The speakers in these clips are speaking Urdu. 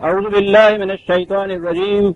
أعوذ بالله من الشيطان الرجيم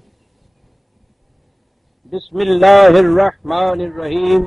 بسم الله الرحمن الرحیم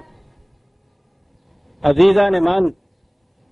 عزیزہ نمان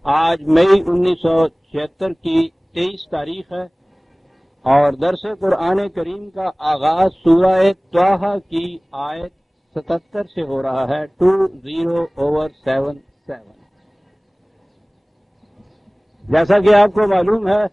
آج مئی انیس سو چھہتر کی تیئیس تاریخ ہے اور درس قرآن کریم کا آغاز سورہ توحہ کی آیت ستتر سے ہو رہا ہے، two zero over seven seven. جیسا کہ آپ کو معلوم ہے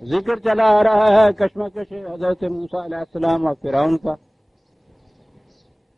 ذکر چلا آ رہا ہے، کشمکش حضرت موسا علیہ السلام اور فرعون کا۔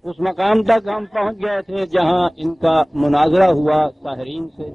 اس مقام تک ہم پہنچ گئے تھے جہاں ان کا مناظرہ ہوا ساحرین سے۔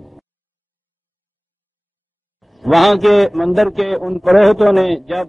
وہاں کے مندر کے ان پروہتوں نے جب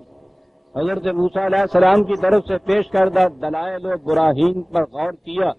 حضرت موسا علیہ السلام کی طرف سے پیش کردہ دلائل و براہین پر غور کیا،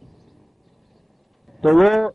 تو وہ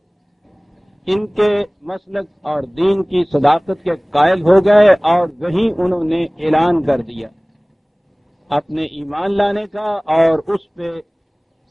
ان کے مسلک اور دین کی صداقت کے قائل ہو گئے اور وہیں انہوں نے اعلان کر دیا۔ اپنے ایمان لانے کا اور اس پہ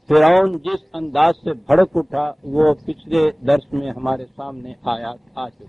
فرعون جس انداز سے بھڑک اٹھا وہ پچھلے درس میں ہمارے سامنے آیا آ چکی۔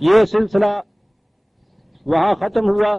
یہ سلسلہ وہاں ختم ہوا۔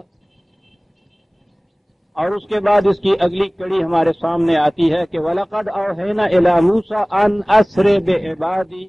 اور اس کے بعد اس کی اگلی کڑی ہمارے سامنے آتی ہے کہ ولقد اوہینا الاموسا ان اسر بے عبادی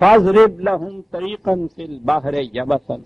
فضرب لہم طریقن فی البحر یبسن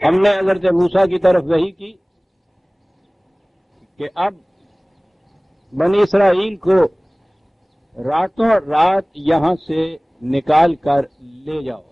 ہم نے حضرت موسا کی طرف وہی کی کہ اب بنی اسرائیل کو راتوں رات یہاں سے نکال کر لے جاؤ۔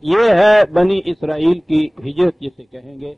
یہ ہے بنی اسرائیل کی ہجرت جسے کہیں گے۔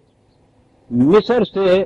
مصر سے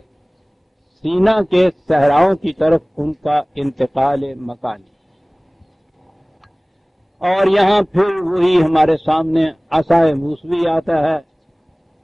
سینا کے صحراؤں کی طرف ان کا انتقال مکانی۔ اور یہاں پھر وہی ہمارے سامنے آسائے موسوی آتا ہے۔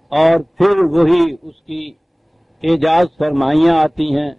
اور پھر وہی اس کی اعجاز فرمائیاں آتی ہیں۔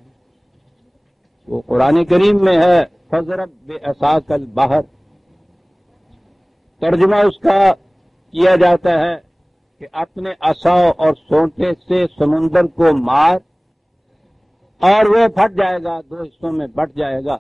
وہ قرآن کریم میں ہے، فضرب بے اصاکل باہر ترجمہ اس کا کیا جاتا ہے کہ اپنے اصاؤ اور سونٹے سے سمندر کو مار اور وہ پھٹ جائے گا، دو حصوں میں بٹ جائے گا۔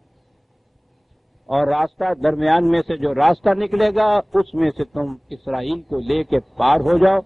اور راستہ درمیان میں سے جو راستہ نکلے گا، اس میں سے تم اسرائیل کو لے کے پار ہو جاؤ۔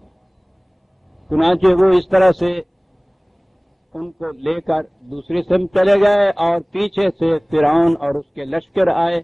چنانچہ وہ اس طرح سے ان کو لے کر دوسری سمت چلے گئے اور پیچھے سے فرعون اور اس کے لشکر آئے۔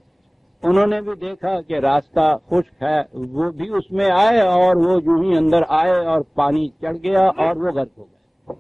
انہوں نے بھی دیکھا کہ راستہ خشک ہے، وہ بھی اس میں آئے اور وہ جو ہی اندر آئے اور پانی چڑھ گیا اور وہ غرق ہو گئے۔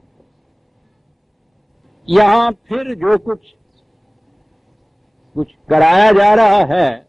یہاں پھر جو کچھ کچھ کرایا جا رہا ہے،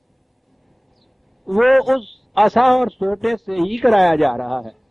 وہ اس اصا اور سوٹے سے ہی کرایا جا رہا ہے۔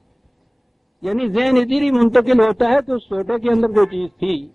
یعنی ذہن ادھر منتقل ہوتا ہے کہ اس سوٹے کے اندر جو چیز تھی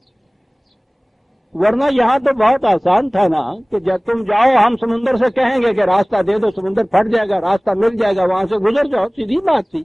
ورنہ یہاں تو بہت آسان تھا نا کہ جب تم جاؤ، ہم سمندر سے کہیں گے کہ راستہ دے دو، سمندر پھٹ جائے گا، راستہ مل جائے گا، وہاں سے گزر جاؤ، سیدھی بات تھی۔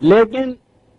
لیکن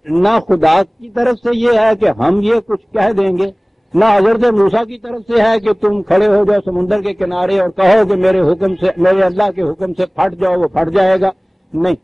نہ خدا کی طرف سے یہ ہے کہ ہم یہ کچھ کہہ دیں گے، نہ حضرت موسا کی طرف سے ہے کہ تم کھڑے ہو جاؤ سمندر کے کنارے اور کہو کہ میرے حکم سے، میرے اللہ کے حکم سے پھٹ جاؤ، وہ پھٹ جائے گا۔ نہیں۔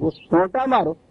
وہ سوٹا مارو۔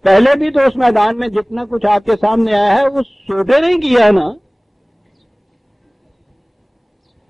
پہلے بھی تو اس میدان میں جتنا کچھ آپ کے سامنے آیا ہے، وہ سوٹے نہیں کیا ہے نا۔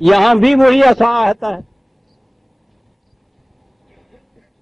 یہاں بھی وہی ایسا آتا ہے۔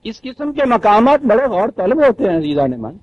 اس قسم کے مقامات بڑے غور طلب ہوتے ہیں عزیزہ نمان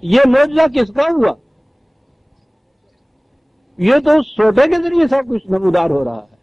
یہ موجودہ کس کا ہوا؟ یہ تو سوٹے کے ذریعے سب کچھ نمودار ہو رہا ہے۔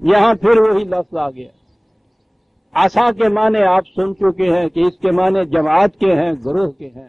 یہاں پھر وہی لفظ آ گیا۔ آسا کے معنی آپ سن چکے ہیں کہ اس کے معنی جماعت کے ہیں، گروہ کے ہیں۔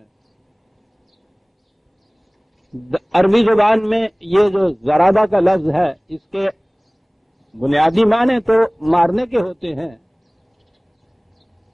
عربی زبان میں یہ جو زرادہ کا لفظ ہے، اس کے بنیادی معنی تو مارنے کے ہوتے ہیں۔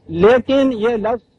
لیکن یہ لفظ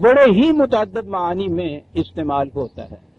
بڑے ہی متعدد معانی میں استعمال ہوتا ہے۔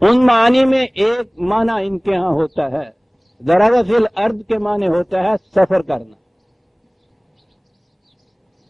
ان معانی میں ایک معنی ان کے ہاں ہوتا ہے۔ ذرا فی الارض کے معنی ہوتا ہے سفر کرنا۔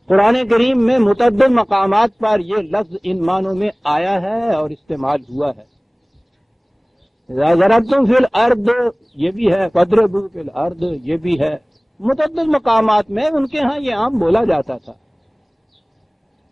قرآن کریم میں متعدد مقامات پر یہ لفظ ان معنوں میں آیا ہے اور استعمال ہوا ہے۔ ذرا تم فی الارض، یہ بھی ہے۔ قدر بو فی الارض، یہ بھی ہے۔ متعدد مقامات میں ان کے ہاں یہ عام بولا جاتا تھا۔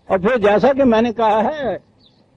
اور پھر جیسا کہ میں نے کہا ہے،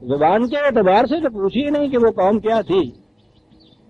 زبان کے اعتبار سے تو پوچھی نہیں کہ وہ قوم کیا تھی۔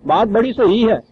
بات بڑی صحیح ہے۔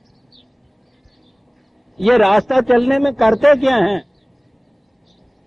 یہ راستہ چلنے میں کرتے کیا ہیں؟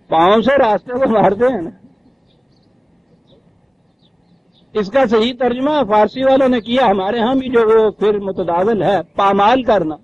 پاؤں سے راستے کو مارتے ہیں نا۔ اس کا صحیح ترجمہ فارسی والوں نے کیا، ہمارے ہاں بھی جو وہ پھر متداول ہے، پامال کرنا۔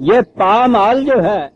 یہ پامال جو ہے،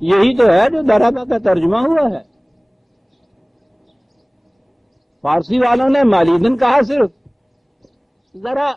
یہی تو ہے جو درابا کا ترجمہ ہوا ہے۔ فارسی والوں نے مالیدن کہا صرف، ذرا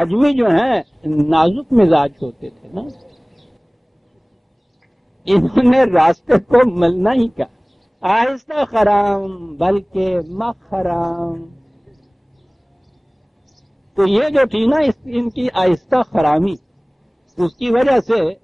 اجمی جو ہیں، نازک مزاج ہوتے تھے نا۔ انہوں نے راستے کو ملنا ہی کہا۔ آہستہ خرام، بلکہ مخرام۔ تو یہ جو تھی نا ان کی آہستہ خرامی، اس کی وجہ سے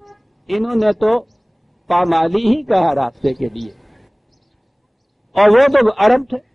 انہوں نے تو پامالی ہی کہا راستے کے لیے۔ اور وہ تو عرب تھے۔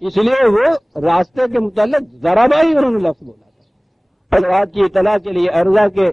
اس لیے وہ راستے کے متعلق ذرا ہی انہوں نے لفظ بولا تھا۔ کی اطلاع کے لیے ارضا کے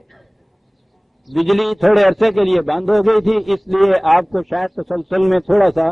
بجلی تھوڑے عرصے کے لیے بند ہو گئی تھی، اس لیے آپ کو شاید تسلسل میں تھوڑا سا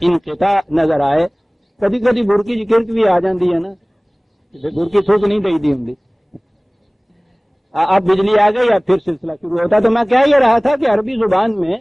انقطاع نظر آئے۔ کبھی کبھی برکی کی جی کرک بھی آ جاتی ہے نا۔ برکی تھوک نہیں دے دی ہوں گی اب بجلی آ گئی، اب پھر سلسلہ شروع ہوتا۔ تو میں کہہ یہ رہا تھا کہ عربی زبان میں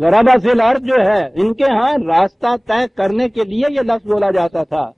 ذرابا فی الارض جو ہے، ان کے ہاں راستہ طے کرنے کے لیے یہ لفظ بولا جاتا تھا۔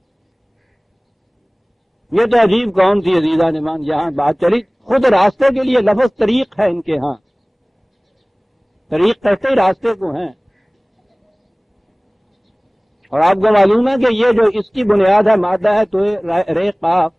یہ تو عجیب قوم تھی عزیزہ نمان جہاں بات چلی۔ خود راستے کے لیے لفظ طریق ہے ان کے ہاں۔ طریق کہتے ہی راستے کو ہیں۔ اور آپ کو معلوم ہے کہ یہ جو اس کی بنیاد ہے، مادہ ہے، تو رے قاف،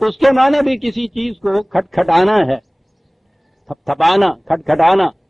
اس کے معنی بھی کسی چیز کو کھٹکھٹانا ہے۔ تھپانا کھٹکھٹانا۔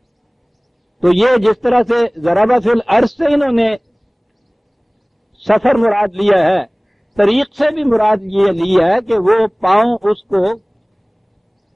تو یہ جس طرح سے ذرا فل عرض سے انہوں نے سفر مراد لیا ہے، طریق سے بھی مراد یہ لیا ہے کہ وہ پاؤں اس کو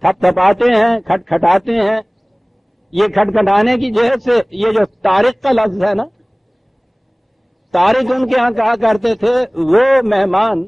تھپ تھپاتے ہیں، کھٹ کھٹاتے ہیں۔ یہ کھٹکھٹانے کی جہت سے یہ جو تارک کا لفظ ہے نا تارک ان کے ہاں کہا کرتے تھے، وہ مہمان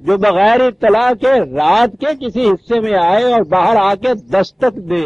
جو بغیر اطلاع کے رات کے کسی حصے میں آئے اور باہر آ کے دستک دے۔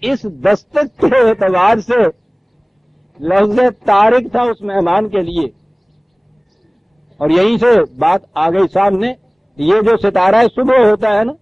اس دستک کے اعتبار سے لفظ تارک تھا اس مہمان کے لیے۔ اور یہیں سے بات آ گئی سامنے، یہ جو ستارہ صبح ہوتا ہے نا،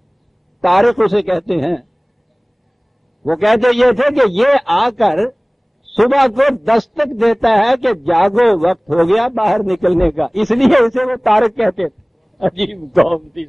تارک اسے کہتے ہیں۔ وہ کہتے یہ تھے کہ یہ آ کر صبح کو دستک دیتا ہے کہ جاگو وقت ہو گیا باہر نکلنے کا۔ اس لیے اسے وہ تارک کہتے تھے۔ عجیب قوم تھی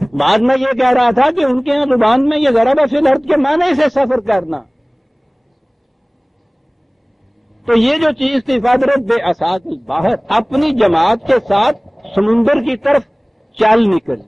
بعد میں یہ کہہ رہا تھا کہ ان کے یہاں زبان میں یہ ذرا بس درد کے معنی سے سفر کرنا۔ تو یہ جو چیز تھی فادرت بے اساس باہر اپنی جماعت کے ساتھ سمندر کی طرف چل نکل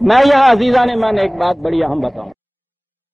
میں یہاں عزیزہ نے میں نے ایک بات بڑی اہم بتاؤں۔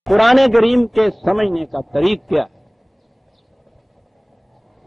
قرآن کریم کے سمجھنے کا طریق کیا؟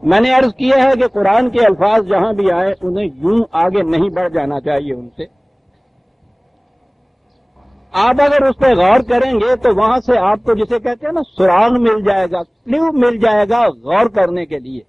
میں نے عرض کیا ہے کہ قرآن کے الفاظ جہاں بھی آئے انہیں یوں آگے نہیں بڑھ جانا چاہیے ان سے۔ آپ اگر اس پہ غور کریں گے تو وہاں سے آپ کو جسے کہتے ہیں نا، سراغ مل جائے گا، کلیو مل جائے گا غور کرنے کے لیے۔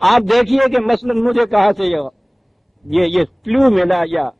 آپ دیکھیے کہ مثلا مجھے کہاں سے یہ یہ کلو ملا یا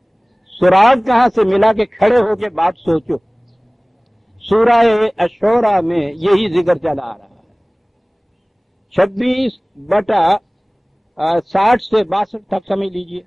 سراغ کہاں سے ملا کے کھڑے ہو کے بات سوچو۔ سورہ اشورا میں یہی ذکر چلا آ رہا ہے۔ چھبیس بٹا ساٹھ سے باسٹھ تک سمجھ لیجیے۔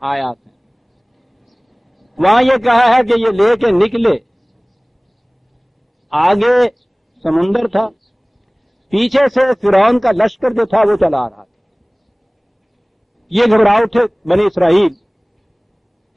آیات ہیں۔ وہاں یہ کہا ہے کہ یہ لے کے نکلے۔ آگے سمندر تھا۔ پیچھے سے فرعون کا لشکر جو تھا وہ چلا رہا تھا۔ یہ گھبراہ اٹھے بنی اسرائیل۔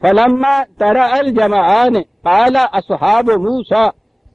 فلما ترا الجمعان قال اصحاب موسا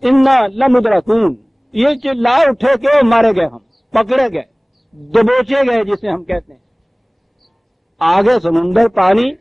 انا لمدرکون یہ چلا اٹھے کہ مارے گئے ہم، پکڑے گئے، دبوچے گئے جسے ہم کہتے ہیں۔ آگے سمندر پانی،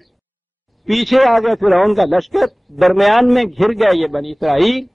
پیچھے آگے فرعون کا لشکر، درمیان میں گھر گئے یہ بنی اسرائیل۔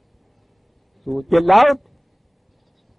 تو چلا اٹھ۔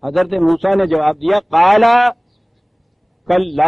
حضرت موسا نے جواب دیا کالا کل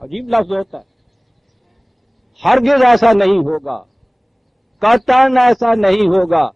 عجیب لفظ ہوتا ہے۔ ہرگز ایسا نہیں ہوگا۔ قطن ایسا نہیں ہوگا۔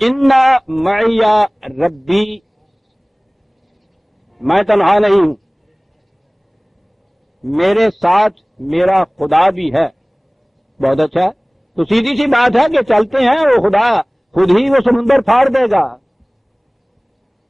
انا معیا ربی میں تنہا نہیں ہوں۔ میرے ساتھ میرا خدا بھی ہے۔ بہت اچھا۔ تو سیدھی سی بات ہے کہ چلتے ہیں، وہ خدا خود ہی وہ سمندر پھاڑ دے گا۔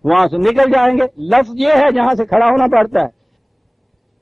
وہاں سے نکل جائیں گے۔ لفظ یہ ہے جہاں سے کھڑا ہونا پڑتا ہے۔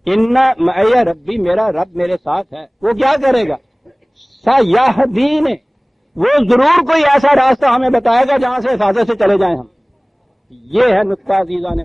ان ربی میرا رب میرے ساتھ ہے۔ وہ کیا کرے گا؟ سا دین وہ ضرور کوئی ایسا راستہ ہمیں بتائے گا جہاں سے حفاظت سے چلے جائیں ہم۔ یہ ہے نقطہ عزیزہ نے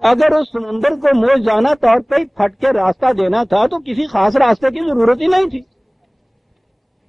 اگر اس سمندر کو موج جانا طور پہ پھٹ کے راستہ دینا تھا تو کسی خاص راستے کی ضرورت ہی نہیں تھی۔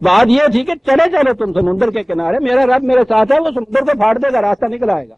بات یہ تھی کہ چلے چلے تم سمندر کے کنارے، میرا رب میرے ساتھ ہے، وہ سمندر کو پھاڑ دے گا، راستہ نکل آئے گا۔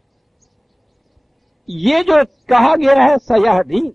یہ جو کہا گیا ہے سیاح دین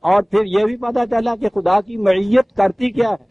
اور پھر یہ بھی پتا چلا کہ خدا کی معیت کرتی کیا ہے۔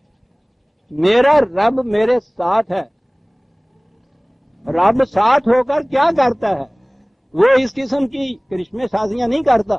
میرا رب میرے ساتھ ہے۔ رب ساتھ ہو کر کیا کرتا ہے؟ وہ اس قسم کی کرشمے سازیاں نہیں کرتا۔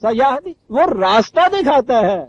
سیاحتی وہ راستہ دکھاتا ہے۔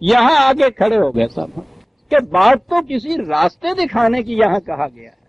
یہاں آگے کھڑے ہو گئے سب۔ کہ بات تو کسی راستے دکھانے کی یہاں کہا گیا ہے۔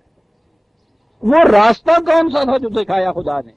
وہ راستہ کون سا تھا جو دکھایا خدا نے؟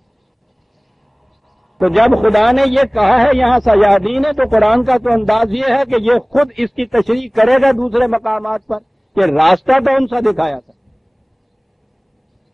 تو جب خدا نے یہ کہا ہے یہاں سیادی نے تو قرآن کا تو انداز یہ ہے کہ یہ خود اس کی تشریح کرے گا دوسرے مقامات پر کہ راستہ کون سا دکھایا تھا۔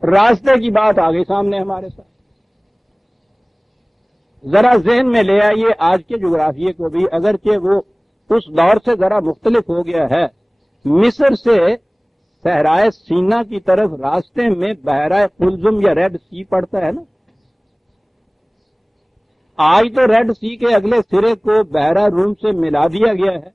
راستے کی بات آ گئی سامنے ہمارے ساتھ۔ ذرا ذہن میں لے آئیے آج کے جغرافیے کو بھی، اگرچہ وہ اس دور سے ذرا مختلف ہو گیا ہے۔ مصر سے صحرائے سینا کی طرف راستے میں بحرائے کلزم یا ریڈ سی پڑتا ہے نا۔ آج تو ریڈ سی کے اگلے سرے کو بحرا روم سے ملا دیا گیا ہے۔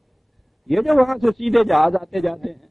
یہ جو وہاں سے سیدھے جہاز آتے جاتے ہیں۔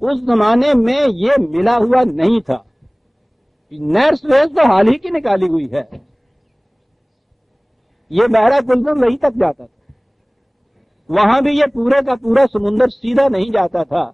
اس زمانے میں یہ ملا ہوا نہیں تھا۔ نیر سویز تو حال ہی کی نکالی ہوئی ہے۔ یہ بحرہ کلزم وہیں تک جاتا تھا۔ وہاں بھی یہ پورے کا پورا سمندر سیدھا نہیں جاتا تھا۔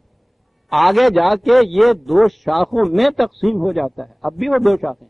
آگے جا کے یہ دو شاخوں میں تقسیم ہو جاتا ہے۔ اب بھی وہ دو شاخیں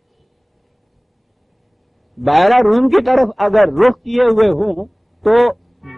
بحرہ روم کی طرف اگر رخ کیے ہوئے ہوں تو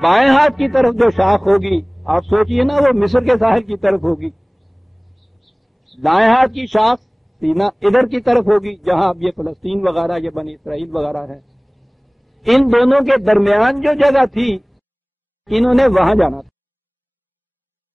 بائیں ہاتھ کی طرف جو شاخ ہوگی، آپ سوچئے نا وہ مصر کے ساحل کی طرف ہوگی۔ دائیں ہاتھ کی شاخ سینا ادھر کی طرف ہوگی، جہاں اب یہ فلسطین وغیرہ، یہ بنی اسرائیل وغیرہ ہے ان دونوں کے درمیان جو جگہ تھی انہوں نے وہاں جانا تھا۔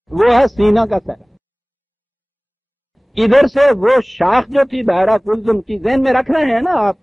وہ ہے سینا کا سہرا ادھر سے وہ شاخ جو تھی دائرہ کلزم کی ذہن میں رکھ رہے ہیں نا آپ۔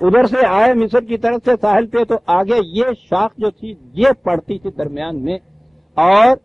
ادھر سے آئے مصر کی طرف سے ساحل پہ، تو آگے یہ شاخ جو تھی، یہ پڑتی تھی درمیان میں۔ اور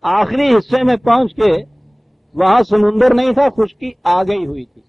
آخری حصے میں پہنچ کے وہاں سمندر نہیں تھا، خشکی آ گئی ہوئی تھی۔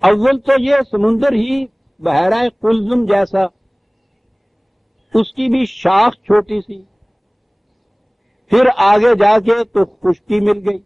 اول تو یہ سمندر ہی بحرہ کلزم جیسا اس کی بھی شاخ چھوٹی سی۔ پھر آگے جا کے تو خشکی مل گئی۔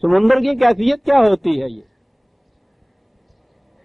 سمندر کی کیفیت کیا ہوتی ہے یہ؟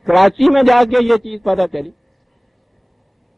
کراچی میں جا کے یہ چیز پتہ چلی۔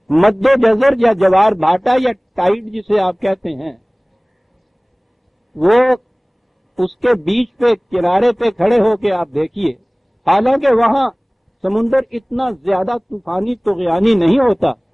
مد جزر یا جوار بھاٹا یا ٹائٹ جسے آپ کہتے ہیں، وہ اس کے بیچ پہ، کنارے پہ کھڑے ہو کے آپ دیکھیے۔ حالانکہ وہاں سمندر اتنا زیادہ طوفانی تو نہیں ہوتا۔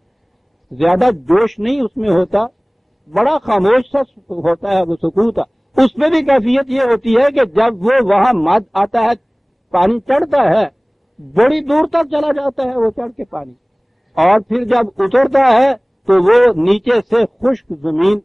زیادہ جوش نہیں اس میں ہوتا، بڑا خاموش سا ہوتا ہے، وہ سکوت اس میں بھی کیفیت یہ ہوتی ہے کہ جب وہ وہاں مد آتا ہے، پانی چڑھتا ہے، بڑی دور تک چلا جاتا ہے، وہ چڑھ کے پانی۔ اور پھر جب اترتا ہے، تو وہ نیچے سے خشک زمین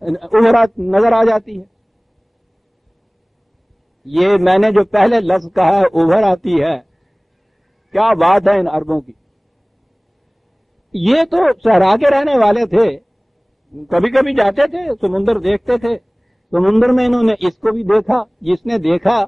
ابھرا نظر آ جاتی ہے۔ یہ میں نے جو پہلے لفظ کہا ہے، ابھر آتی ہے۔ کیا بات ہے ان اربوں کی؟ یہ تو صحرا کے رہنے والے تھے۔ کبھی کبھی جاتے تھے، سمندر دیکھتے تھے۔ سمندر میں انہوں نے اس کو بھی دیکھا، جس نے دیکھا۔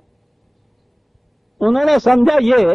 انہوں نے سمجھا یہ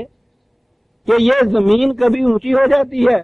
کہ یہ زمین کبھی اونچی ہو جاتی ہے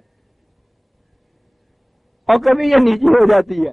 اور کبھی یہ نیچی ہو جاتی ہے۔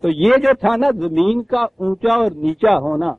تو یہ جو تھا نا، زمین کا اونچا اور نیچا ہونا،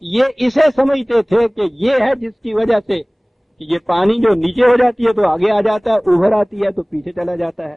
یہ اسے سمجھتے تھے کہ یہ ہے جس کی وجہ سے کہ یہ پانی جو نیچے ہو جاتی ہے تو آگے آ جاتا ہے ابھر آتی ہے تو پیچھے چلا جاتا ہے۔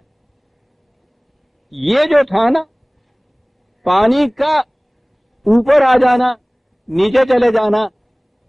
یہ جو تھا نا، پانی کا اوپر آ جانا، نیچے چلے جانا،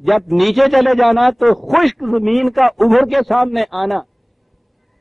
جب نیچے چلے جانا تو خشک زمین کا ابھر کے سامنے آنا۔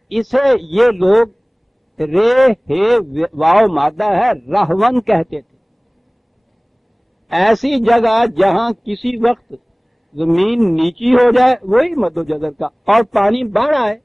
اسے یہ لوگ رے، ہے، واؤ مادہ ہے رہون کہتے تھے۔ ایسی جگہ جہاں کسی وقت زمین نیچی ہو جائے، وہی مد و جزر کا۔ اور پانی بڑھ آئے۔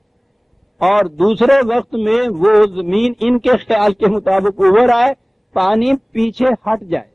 اور دوسرے وقت میں وہ زمین ان کے خیال کے مطابق ابھر آئے، پانی پیچھے ہٹ جائے۔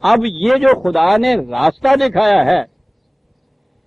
اب یہ جو خدا نے راستہ دکھایا ہے،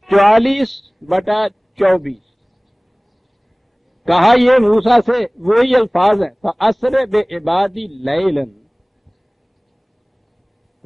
چوالیس بٹا چوبیس۔ کہا یہ موسا سے وہی الفاظ ہیں اثر بے عبادی لیلن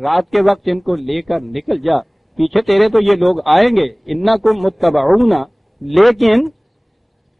رات کے وقت ان کو لے کر نکل جا۔ پیچھے تیرے تو یہ لوگ آئیں گے ان کو متبعونا لیکن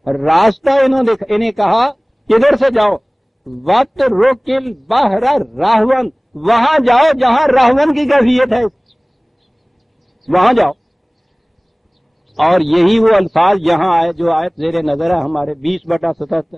راستہ انہوں انہیں کہا، کدھر سے جاؤ؟ وقت روکل باہر راہون۔ وہاں جاؤ جہاں راہون کی کیفیت ہے۔ وہاں جاؤ۔ اور یہی وہ الفاظ یہاں آئے، جو آئے زیر نظر ہے ہمارے بیس بٹا ستہتر۔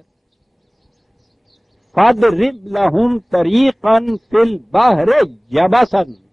فد رب لہم تریقن فل باہر یبسن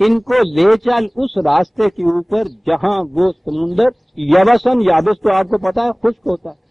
ان کو لے چل اس راستے کے اوپر جہاں وہ سمندر یبسن یابس تو آپ کو پتا ہے، خشک ہوتا ہے۔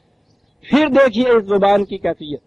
پھر دیکھیے اس زبان کی کیفیت۔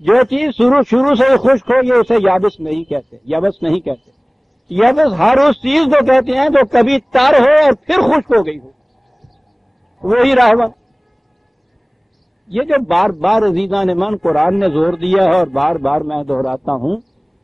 جو چیز شروع شروع سے خشک ہو یہ اسے یابس نہیں کہتے یبس نہیں کہتے۔ یبس ہر اس چیز کو کہتے ہیں جو کبھی تر ہو اور پھر خشک ہو گئی ہو۔ وہی راہون یہ جو بار بار عزیزہ نے من قرآن نے زور دیا ہے اور بار بار میں دہراتا ہوں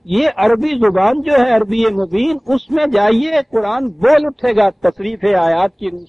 یہ عربی زبان جو ہے عربی مبین، اس میں جائیے، قرآن بول اٹھے گا تصریف آیات کی روح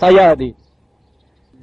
سیادی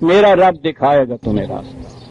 میرا رب دکھائے گا تمہیں راستہ۔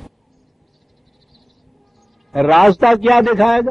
راستہ کیا دکھائے گا؟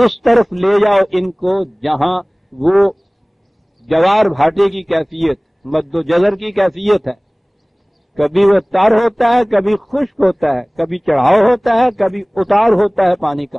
اس طرف لے جاؤ ان کو جہاں وہ جوار بھاٹے کی کیفیت، مد و جزر کی کیفیت ہے۔ کبھی وہ تر ہوتا ہے، کبھی خشک ہوتا ہے، کبھی چڑھاؤ ہوتا ہے، کبھی اتار ہوتا ہے پانی کا۔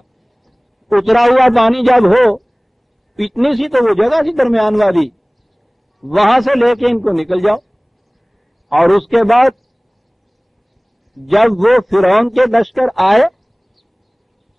اترا ہوا پانی جب ہو، اتنی سی تو وہ جگہ سی درمیان والی۔ وہاں سے لے کے ان کو نکل جاؤ۔ اور اس کے بعد جب وہ فرون کے لشکر آئے،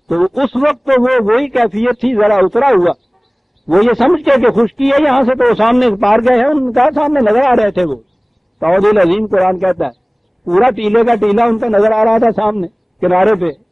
تو اس وقت تو وہ وہی کیفیت تھی، ذرا اترا ہوا۔ وہ یہ سمجھ کے کہ خشکی ہے، یہاں سے تو وہ سامنے پار گئے ہیں، ان کا سامنے نظر آ رہے تھے وہ۔ سعود العظیم قرآن کہتا ہے، پورا ٹیلے کا ٹیلا ان کا نظر آ رہا تھا سامنے، کنارے پہ۔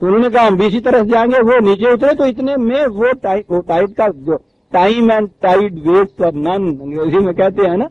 تو انہوں نے کہا ہم بھی اسی طرح جائیں گے، وہ نیچے اترے تو اتنے میں وہ ٹائٹ کا جو ٹائم اینڈ ٹائٹ ویٹ پر نن انگریزی میں کہتے ہیں نا،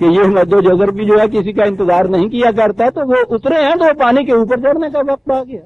کہ یہ مد و بھی جو ہے کسی کا انتظار نہیں کیا کرتا تو وہ اترے ہیں تو وہ پانی کے اوپر چڑھنے کا وقت آ گیا۔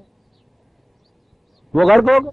وہ غرق ہوگا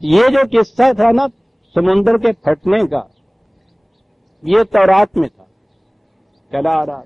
یہ جو قصہ تھا نا سمندر کے پھٹنے کا، یہ تورات میں تھا چلا رہا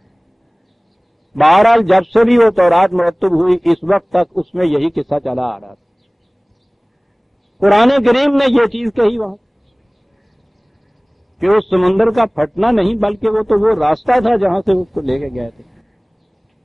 بہرحال جب سے بھی وہ تورات مرتب ہوئی، اس وقت تک اس میں یہی قصہ چلا آ رہا تھا۔ قرآن کریم نے یہ چیز کہی وہاں کہ اس سمندر کا پھٹنا نہیں، بلکہ وہ تو وہ راستہ تھا جہاں سے اس کو لے کے گئے تھے۔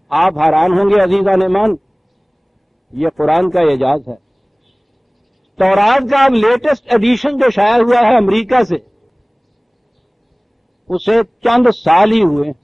آپ حیران ہوں گے عزیزہ نعمان یہ قرآن کا اعجاز ہے۔ تورات کا اب لیٹسٹ ایڈیشن جو شائع ہوا ہے امریکہ سے، اسے چند سال ہی ہوئے۔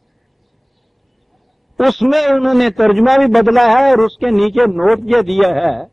اس میں انہوں نے ترجمہ بھی بدلا ہے اور اس کے نیچے نوٹ یہ دیا ہے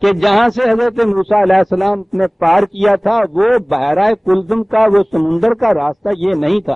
کہ جہاں سے حضرت موسا علیہ السلام نے پار کیا تھا، وہ بحرہ کلزم کا، وہ سمندر کا راستہ یہ نہیں تھا۔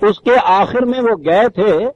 اس کے آخر میں وہ گئے تھے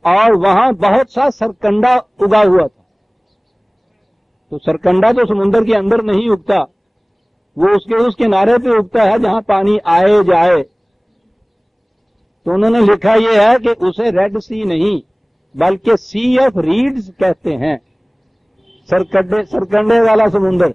اور وہاں بہت سا سرکنڈا اگا ہوا تھا۔ تو سرکنڈا تو سمندر کے اندر نہیں اگتا، وہ اس کے، اس کنارے پہ اگتا ہے جہاں پانی آئے جائے۔ تو انہوں نے لکھا یہ ہے کہ اسے ریڈ سی نہیں، بلکہ سی آف ریڈز کہتے ہیں۔ سرکنڈے سرکنڈے والا سمندر۔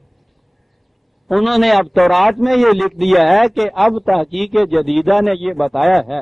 انہوں نے اب تورات میں یہ لکھ دیا ہے کہ اب تحقیق جدیدہ نے یہ بتایا ہے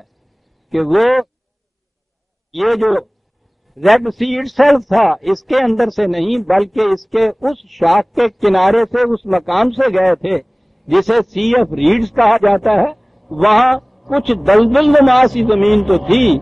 کہ وہ یہ جو ریڈ سیڈ سیلف تھا، اس کے اندر سے نہیں، بلکہ اس کے اس شاخ کے کنارے سے، اس مقام سے گئے تھے، جسے سی ایف ریڈز کہا جاتا ہے۔ وہاں کچھ دلدل نماسی زمین تو تھی،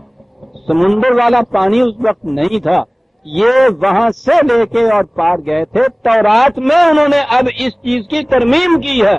سمندر والا پانی اس وقت نہیں تھا۔ یہ وہاں سے لے کے اور پار گئے تھے۔ تو رات میں انہوں نے اب اس چیز کی ترمیم کی ہے۔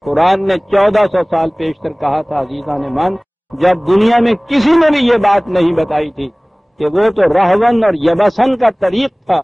قرآن نے چودہ سو سال پیشتر کہا تھا عزیزہ نے من جب دنیا میں کسی نے بھی یہ بات نہیں بتائی تھی کہ وہ تو رہون اور یبسن کا طریق تھا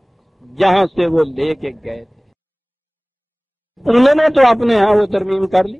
جہاں سے وہ لے کے گئے تھے۔ انہوں نے تو اپنے ہاں وہ ترمیم کر لی۔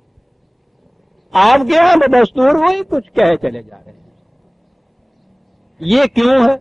آپ کے یہاں دستور وہی کچھ کہے چلے جا رہے ہیں۔ یہ کیوں ہے؟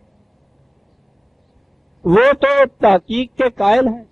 وہ تو تحقیق کے قائل ہیں،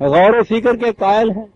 غور و فکر کے قائل ہیں،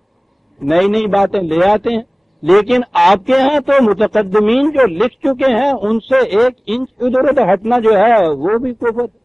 نئی نئی باتیں لے آتے ہیں۔ لیکن آپ کے ہاں تو متقدمین جو لکھ چکے ہیں، ان سے ایک انچ ادھر ادھر ہٹنا جو ہے، وہ بھی کفر۔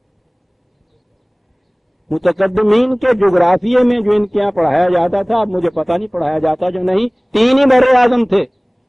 متقدمین کے جغرافیے میں جو ان کے یہاں پڑھایا جاتا تھا، اب مجھے پتا نہیں پڑھایا جاتا جو نہیں، تین ہی بر اعظم تھے۔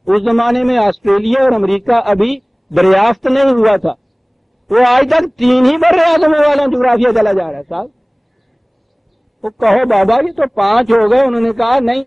اس زمانے میں آسٹریلیا اور امریکہ ابھی دریافت نہیں ہوا تھا۔ وہ آج تک تین ہی بر اعظم والا جغرافیہ چلا جا رہا ہے، صاحب۔ وہ کہو بابا جی تو پانچ ہو گئے، انہوں نے کہا نہیں،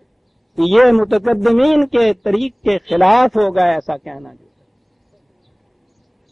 یہ متقدمین کے طریق کے خلاف ہوگا ایسا کہنا جو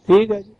ٹھیک ہے جی۔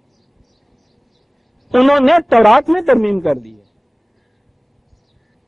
انہوں نے تورات میں ترمیم کر دی۔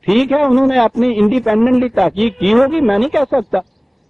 ٹھیک ہے، انہوں نے اپنی انڈیپینڈنٹلی تحقیق کی ہوگی، میں نہیں کہہ سکتا۔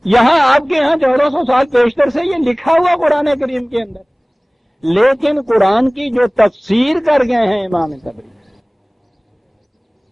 یہاں آپ کے یہاں چودہ سو سال پیشتر سے یہ لکھا ہوا قرآن کریم کے اندر۔ لیکن قرآن کی جو تفسیر کر گئے ہیں امام تبری،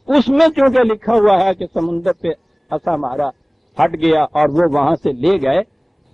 اس میں چونکہ لکھا ہوا ہے کہ سمندر پہ ایسا مارا ہٹ گیا اور وہ وہاں سے لے گئے،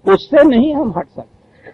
اس سے نہیں ہم ہٹ سکتے۔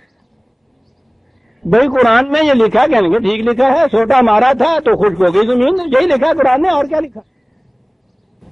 بھائی قرآن میں یہ لکھا، کہنے گے ٹھیک لکھا ہے چھوٹا مارا تھا تو خشک ہو گئی زمین، یہی لکھا قرآن نے، اور کیا لکھا؟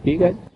ٹھیک ہے جی؟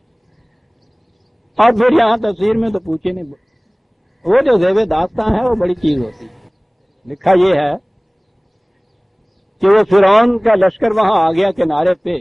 اور پھر یہاں تصویر میں تو پوچھے نہیں، وہ جو زیب داستان ہے وہ بڑی چیز ہوتی ہے۔ لکھا یہ ہے کہ وہ فرعون کا لشکر وہاں آ گیا کنارے پہ،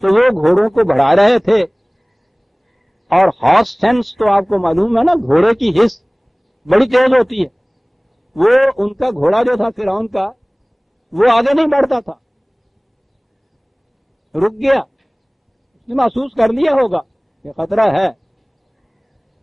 تو وہ گھوڑوں کو بڑھا رہے تھے۔ اور ہارس سینس تو آپ کو معلوم ہے نا، گھوڑے کی حص بڑی تیز ہوتی ہے۔ وہ ان کا گھوڑا جو تھا فرعون کا، وہ آگے نہیں بڑھتا تھا۔ رک گیا۔ محسوس کر لیا ہوگا کہ خطرہ ہے۔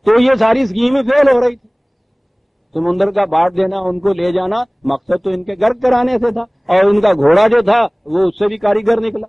تو یہ ساری اسکیمیں فیل ہو رہی تھی۔ سمندر کا باٹ دینا، ان کو لے جانا، مقصد تو ان کے گرد کرانے سے تھا۔ اور ان کا گھوڑا جو تھا، وہ اس سے بھی کاریگر نکلا۔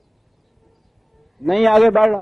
نہیں آگے بڑھ رہا۔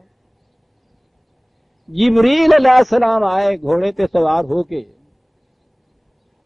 جبریل علیہ السلام آئے، گھوڑے پہ سوار ہو کے۔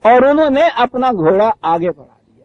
اور انہوں نے اپنا گھوڑا آگے بڑھا دیا۔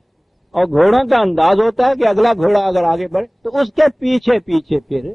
اور گھوڑوں کا انداز ہوتا ہے کہ اگلا گھوڑا اگر آگے بڑھے، تو اس کے پیچھے پیچھے پھر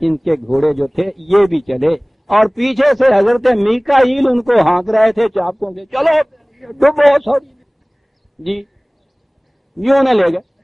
ان کے گھوڑے جو تھے، یہ بھی چلے۔ اور پیچھے سے حضرت میکا عیل ان کو ہانک رہے تھے چاپوں سے۔ چلو، ڈبو، سوری۔ جی یوں نہ لے گئے۔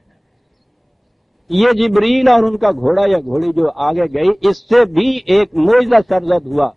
یہ جبریل اور ان کا گھوڑا یا گھوڑی جو آگے گئی، اس سے بھی ایک موجہ سرزد ہوا۔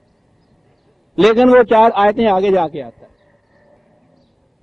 لیکن وہ چار آیتیں آگے جا کے آتا۔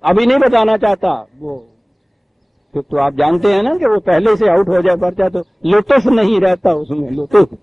ابھی نہیں بتانا چاہتا، وہ تو آپ جانتے ہیں نا کہ وہ پہلے سے آؤٹ ہو جائے پڑتا تو لطف نہیں رہتا اس میں، لطف۔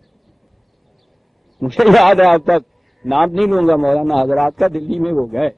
مجھے یاد ہے اب تک نام نہیں لوں گا مولانا، حضرات کا دلی میں وہ گئے۔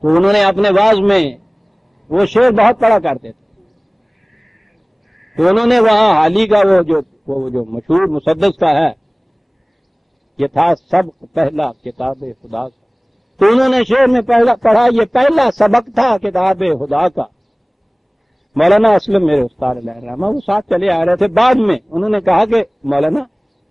تو انہوں نے اپنے باز میں وہ شعر بہت پڑا کرتے تھے۔ تو انہوں نے وہاں حالی کا وہ جو وہ جو مشہور مسدس کا ہے، یہ تھا سب پہلا کتاب خدا کا۔ تو انہوں نے شعر میں پہلا پڑھا، یہ پہلا سبق تھا کتاب خدا کا۔ مولانا اسلم میرے استاد علیہ الرحمہ وہ ساتھ چلے آ رہے تھے۔ بعد میں انہوں نے کہا کہ مولانا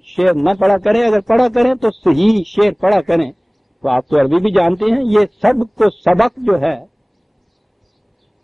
شعر نہ پڑھا کریں، اگر پڑھا کریں تو صحیح شعر پڑھا کریں۔ تو آپ تو عربی بھی جانتے ہیں، یہ سب کو سبق جو ہے،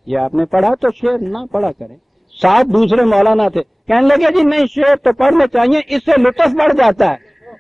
یہ آپ نے پڑھا تو شعر نہ پڑھا کریں۔ ساتھ دوسرے مولانا تھے، کہنے لگے جی نہیں، شعر تو پڑھنے چاہیے، اس سے لطف بڑھ جاتا ہے۔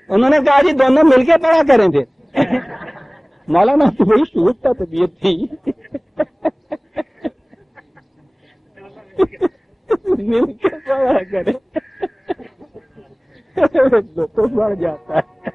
انہوں نے کہا جی دونوں مل کے پڑھا کریں تھے مولانا تو بڑی سوچتا طبیعت تھی۔ مل کے پڑھا کریں۔ بڑھ جاتا ہے۔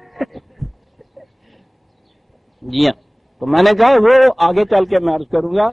جی ہاں۔ تو میں نے کہا وہ آگے چل کے میں عرض کروں گا،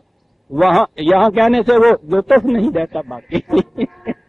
وہاں، یہاں کہنے سے وہ لطف نہیں رہتا باقی۔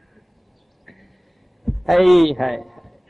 ہے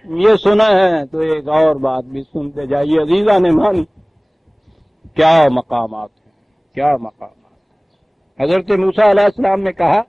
یہ سنا ہے تو ایک اور بات بھی سنتے جائیے عزیزہ نے مان کیا مقامات ہیں؟ کیا مقامات حضرت موسا علیہ السلام نے کہا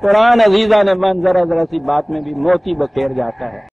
قرآن عزیزہ نے من ذرا ذرا سی بات میں بھی موتی بکھیر جاتا ہے۔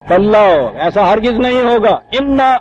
اللہ، ایسا ہرگز نہیں ہوگا۔ امنا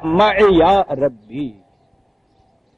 یا ربی۔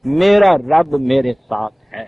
میرا رب میرے ساتھ ہے۔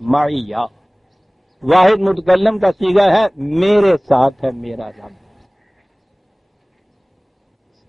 معیا واحد متکلم کا سیگا ہے۔ میرے ساتھ ہے میرا رب۔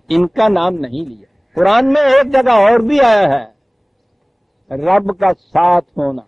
ان کا نام نہیں لیا۔ قرآن میں ایک جگہ اور بھی آیا ہے۔ رب کا ساتھ ہونا۔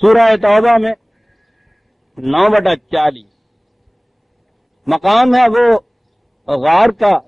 سورہ توبہ میں نو بٹا چالیس مقام ہے وہ غار کا،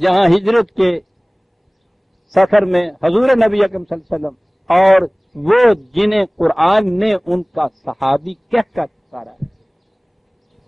جہاں ہجرت کے سفر میں حضور نبی اکم صلی اللہ علیہ وسلم اور وہ جنہیں قرآن نے ان کا صحابی کہہ کر پکارا ہے۔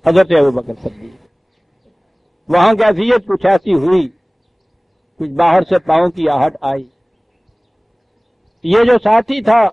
حضرت ابو بکر صدیق۔ وہاں کیفیت کچھ ایسی ہوئی، کچھ باہر سے پاؤں کی آہٹ آئی۔ یہ جو ساتھی تھا،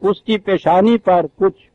اس کی پیشانی پر کچھ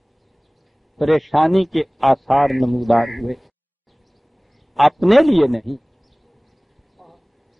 پریشانی کے آثار نمودار ہوئے۔ اپنے لیے نہیں،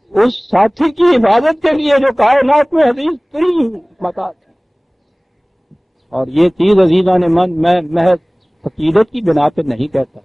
اس ساتھی کی عبادت کے لیے جو کائنات میں عزیز ترین متا تھا اور یہ چیز عزیزہ نے من، میں محض عقیدت کی بنا پہ نہیں کہتا۔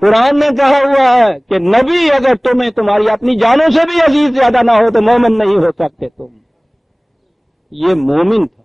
قرآن نے کہا ہوا ہے کہ نبی اگر تمہیں، تمہاری اپنی جانوں سے بھی عزیز زیادہ نہ ہو تو مومن نہیں ہو سکتے تم۔ یہ مومن تھا۔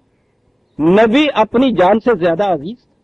نبی اپنی جان سے زیادہ عزیز تھا۔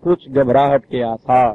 کچھ گھبراہٹ کے آثار۔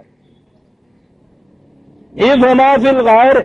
اس منافل غیر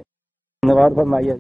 غور فرمائیے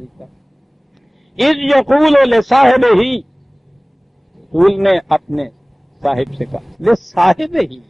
اس یقول و صاحب ہی رسول نے اپنے صاحب سے کہا لے صاحب ہی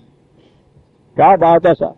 کیا بات ہے صاحب؟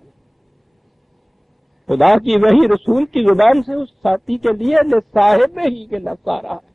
خدا کی وہی رسول کی زبان سے اس ساتھی کے لیے لے صاحب ہی کے لفظ آ رہا ہے۔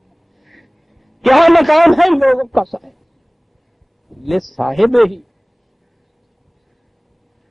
کیا مقام ہے لوگوں کا صاحب؟ لے صاحب ہی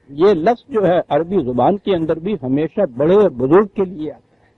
یہ لفظ جو ہے عربی زبان کے اندر بھی ہمیشہ بڑے بزرگ کے لیے آتا ہے۔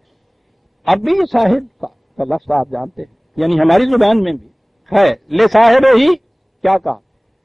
اب بھی صاحب کا لفظ آپ جانتے ہیں یعنی ہماری زبان میں بھی۔ ہے لے صاحب ہی، کیا کہا؟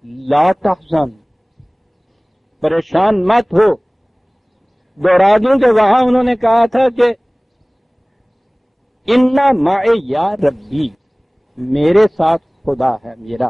لا تحزن، پریشان مت ہو۔ دو کے وہاں انہوں نے کہا تھا کہ انا مائے یا ربی میرے ساتھ خدا ہے میرا۔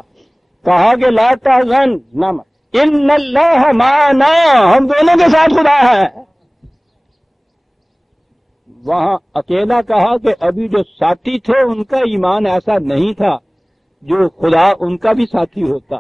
کہا کہ لا تحزن، نہ مت۔ ان اللہ مانا، ہم دونوں کے ساتھ خدا ہے۔ وہاں اکیلا کہا کہ ابھی جو ساتھی تھے، ان کا ایمان ایسا نہیں تھا جو خدا ان کا بھی ساتھی ہوتا۔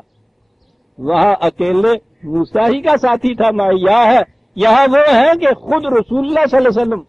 وہاں اکیلے موسا ہی کا ساتھی تھا مایا ہے، یہاں وہ ہے کہ خود رسول اللہ صلی اللہ علیہ وسلم۔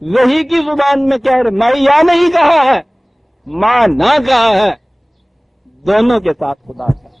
وہی کی زبان میں کہہ رہے مایا نہیں کہا ہے، ماں نہ کہا ہے۔ دونوں کے ساتھ خدا تھا۔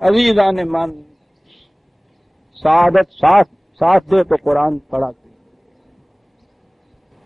عزیزان من سعادت ساتھ ساتھ دے تو قرآن پڑھا۔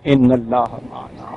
ان اللہ مانا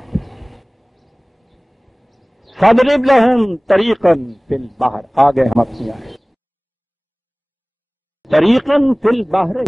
فضرب لہم طریقن فل باہر آگے ہم اپنی آئے طریقن فل باہر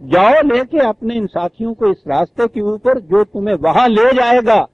جاؤ لے کے اپنے ان ساتھیوں کو اس راستے کے اوپر جو تمہیں وہاں لے جائے گا،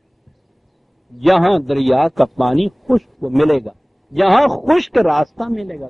جہاں دریا کا پانی خشک ملے گا۔ جہاں خشک راستہ ملے گا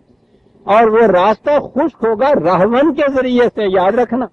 اور وہ راستہ خشک ہوگا رہون کے ذریعے سے، یاد رکھنا۔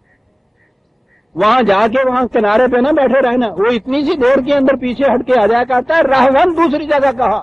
وہاں جا کے وہاں کنارے پہ نہ بیٹھے رہنا۔ وہ اتنی سی دیر کے اندر پیچھے ہٹ کے آ جایا کرتا ہے، رہون دوسری جگہ کہا۔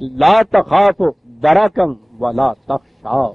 لا تخاف درکم ولا تخشا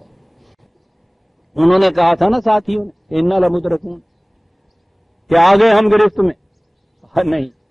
انہوں نے کہا تھا نا ساتھیوں نے، ان لمد رکھوں کہ آگے ہم گرفت میں۔ نہیں۔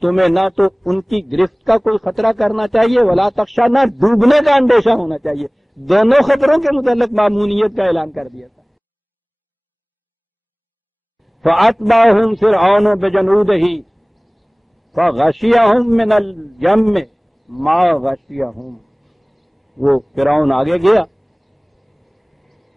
تمہیں نہ تو ان کی گرفت کا کوئی خطرہ کرنا چاہیے، ولا تخشا، نہ ڈوبنے کا اندیشہ ہونا چاہیے۔ دونوں خطروں کے متعلق معمونیت کا اعلان کر دیا تھا۔ تو ہوں پھر و بے جنود ہی تو ہوں میں نل میں ماں غشیا ہوں وہ فرعون آگے گیا۔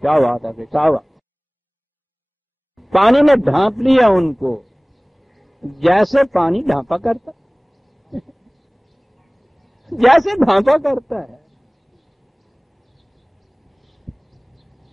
کیا ہوا تھا کیا ہوا پانی نے ڈھانپ لیا ان کو۔ جیسے پانی ڈھانپا کرتا جیسے ڈھانپا کرتا ہے۔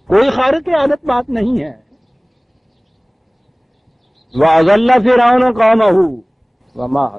کوئی خارق کی عادت بات نہیں ہے۔ وہ اللہ فراؤن کام وما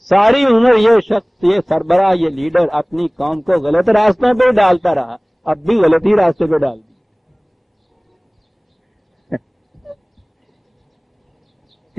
ساری عمر یہ شخص، یہ سربراہ، یہ لیڈر اپنی قوم کو غلط راستوں پہ ڈالتا رہا۔ اب بھی غلط ہی راستے پہ ڈال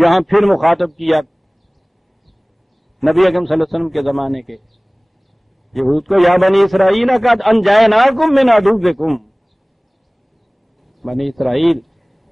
یہاں پھر مخاطب کیا نبی اکم صلی اللہ علیہ وسلم کے زمانے کے یہود کو، یا بنی اسرائیل کا انجائے نا کم میں نہ بنی اسرائیل،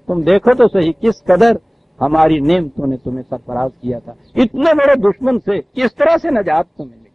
تم دیکھو تو صحیح کس قدر ہماری نعمتوں نے تمہیں سرفراز کیا تھا۔ اتنے بڑے دشمن سے کس طرح سے نجات تمہیں ملی؟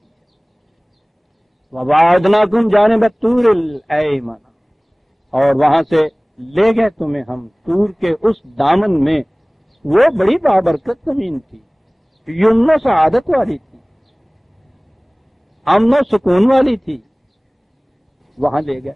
وبادنا کم جانے بتور اور وہاں سے لے گئے تمہیں ہم تور کے اس دامن میں وہ بڑی بابرکت زمین تھی۔ یمن و سعادت والی تھی۔ امن و سکون والی تھی۔ وہاں لے گئے۔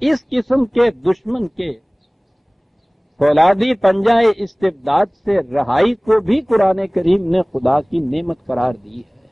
اس قسم کے دشمن کے فولادی پنجائے استبداد سے رہائی کو بھی قرآن کریم نے خدا کی نعمت قرار دی ہے۔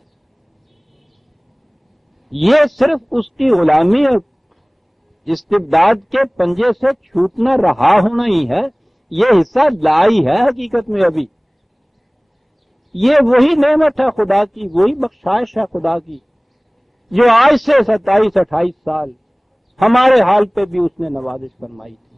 یہ صرف اس کی غلامی اور استبداد کے پنجے سے چھوٹنا رہا ہونا ہی ہے۔ یہ حصہ لائی ہے حقیقت میں ابھی۔ یہ وہی نعمت ہے خدا کی، وہی بخشائش ہے خدا کی، جو آج سے ستائیس، اٹھائیس سال ہمارے حال پہ بھی اس نے نوازش فرمائی تھی۔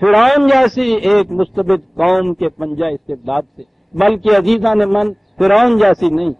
فرعون جیسی ایک مستبد قوم کے پنجہ استبداد سے، بلکہ عزیزہ نے من فرعون جیسی نہیں،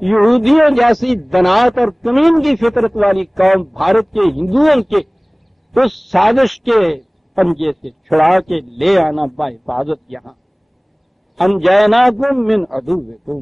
یہودیوں جیسی دنات اور کمین کی فطرت والی قوم، بھارت کے ہندوؤں کے، اس سازش کے پنجے سے چھڑا کے لے آنا با یہاں۔ ہم جینا گم من ادو گم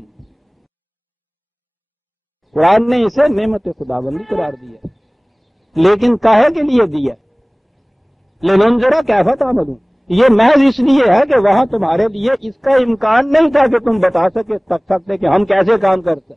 قرآن نے اسے نعمت خدا بندی قرار دیا لیکن کہے کے لیے دیا لیکن ذرا کیفت آمد یہ محض اس لیے ہے کہ وہاں تمہارے لیے اس کا امکان نہیں تھا کہ تم بتا سکے، تک سکتے کہ ہم کیسے کام کرتے۔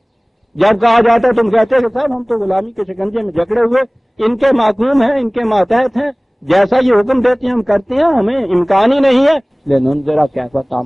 جب کہا جاتا تم کہتے کہ صاحب ہم تو غلامی کے شکنجے میں جکڑے ہوئے، ان کے معقوم ہیں، ان کے ماتحت ہیں جیسا یہ حکم دیتے ہیں، ہم کرتے ہیں، ہمیں امکان ہی نہیں ہے۔ لیکن ذرا کیسا تھا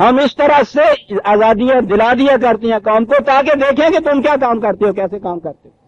ہم اس طرح سے آزادیاں دلا دیا کرتی ہیں کام کو، تاکہ دیکھیں کہ تم کیا کام کرتے ہو، کیسے کام کرتے ہو۔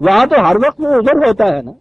وہاں تو ہر وقت وہ ادھر ہوتا ہے نا۔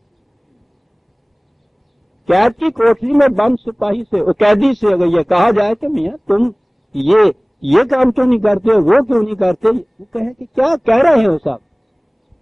قید کی کوٹری میں بند سپاہی سے، قیدی سے اگر یہ کہا جائے کہ میاں تم یہ یہ کام کیوں نہیں کرتے، وہ کیوں نہیں کرتے؟ وہ کہیں کہ کیا کہہ رہے ہیں صاحب؟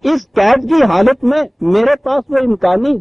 اس قید کی حالت میں میرے پاس وہ امکانی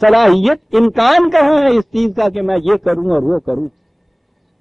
صلاحیت امکان کہاں ہے اس چیز کا کہ میں یہ کروں اور وہ کروں؟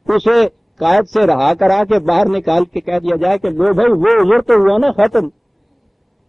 اسے قید سے رہا کرا کے باہر نکال کے کہہ دیا جائے کہ لو بھائی وہ عمر تو ہوا نا ختم۔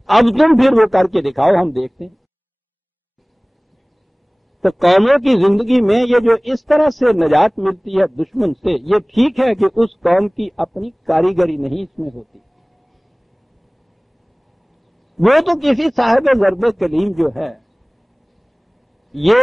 اب تم پھر وہ کر کے دکھاؤ، ہم دیکھتے ہیں۔ تو قوموں کی زندگی میں یہ جو اس طرح سے نجات ملتی ہے دشمن سے، یہ ٹھیک ہے کہ اس قوم کی اپنی کاریگری نہیں اس میں ہوتی۔ وہ تو کسی صاحب ضرب کلیم جو ہے، یہ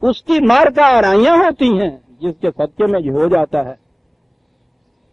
اس کی مار کا آرائیاں ہوتی ہیں جس کے صدقے میں یہ ہو جاتا ہے۔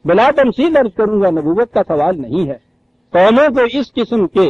بلا تمسیل عرض کروں گا، نبوت کا سوال نہیں ہے۔ قوموں کو اس قسم کے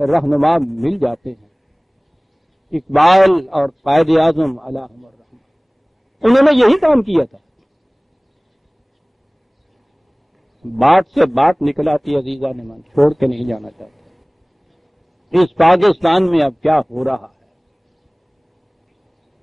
رہنما مل جاتے ہیں۔ اقبال اور قائد اعظم علیہ انہوں نے یہی کام کیا تھا۔ بات سے بات نکلاتی عزیزہ نے من چھوڑ کے نہیں جانا چاہتا۔ اس پاکستان میں اب کیا ہو رہا ہے؟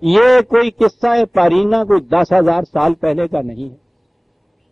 یہ کوئی قصہ ہے پارینہ کوئی دس ہزار سال پہلے کا نہیں ہے۔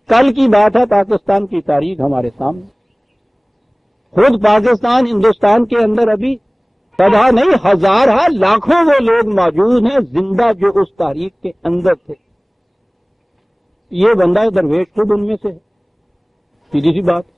کل کی بات ہے پاکستان کی تاریخ ہمارے سامنے۔ خود پاکستان ہندوستان کے اندر ابھی پدا نہیں، ہزار ہاں لاکھوں وہ لوگ موجود ہیں زندہ جو اس تاریخ کے اندر تھے۔ یہ بندہ درویش خود ان میں سے ہے۔ سیدھی سی بات۔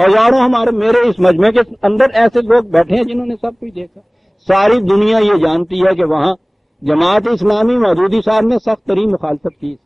ہزاروں ہمارے میرے اس مجمع کے اندر ایسے لوگ بیٹھے ہیں جنہوں نے سب کچھ دیکھا۔ ساری دنیا یہ جانتی ہے کہ وہاں جماعت اسلامی مودودی صاحب نے سخت ترین مخالفت کی۔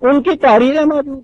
ان کی تحریریں موجود۔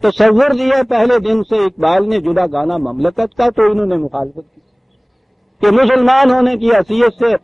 تصور دیا پہلے دن سے اقبال نے جدا گانا مملکت کا تو انہوں نے مخالفت کی۔ کہ مسلمان ہونے کی حیثیت سے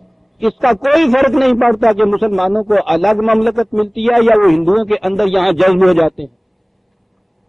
اس کا کوئی فرق نہیں پڑتا کہ مسلمانوں کو الگ مملکت ملتی ہے یا وہ ہندوؤں کے اندر یہاں جذب ہو جاتے ہیں۔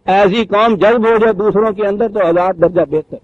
ایسی قوم جذب ہو جائے دوسروں کے اندر تو آزاد درجہ بہتر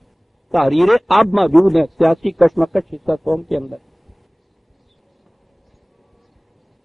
تحریریں اب موجود ہیں، سیاسی کشمکش حصہ قوم کے اندر۔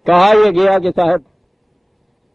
کہا یہ گیا کہ صاحب،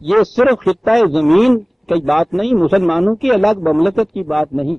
یہ صرف خطہ زمین کی بات نہیں، مسلمانوں کی الگ مملکت کی بات نہیں۔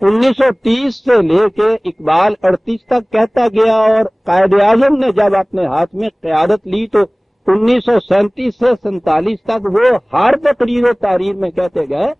انیس سو تیس سے لے کے اقبال اڑتیس تک کہتا گیا اور قائد اعظم نے جب اپنے ہاتھ میں قیادت لی تو انیس سو سینتیس سے سینتالیس تک وہ ہر تقریر و تحریر میں کہتے گئے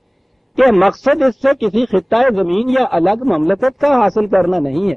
کہ مقصد اس سے کسی خطۂ زمین یا الگ مملکت کا حاصل کرنا نہیں ہے۔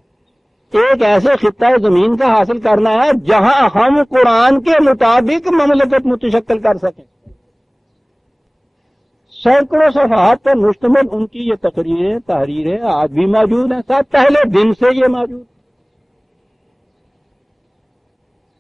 ایک ایسے خطۂ زمین کا حاصل کرنا ہے جہاں ہم قرآن کے مطابق مملکت متشکل کر سکیں۔ سینکڑوں صفحات پر مشتمل ان کی یہ تقریریں، تحریریں آج بھی موجود ہیں، سب پہلے دن سے یہ موجود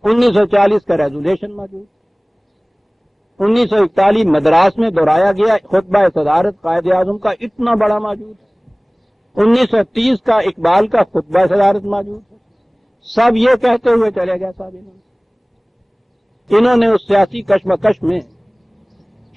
انیس سو چالیس کا ریزولیشن موجود۔ انیس سو اکتالیس مدراس میں دہرایا گیا، خطبہ صدارت قائد اعظم کا اتنا بڑا موجود۔ انیس سو تیس کا اقبال کا خطبہ صدارت موجود۔ ہے سب یہ کہتے ہوئے چلے گئے صاحب انہوں نے۔ انہوں نے اس سیاسی کشمکش میں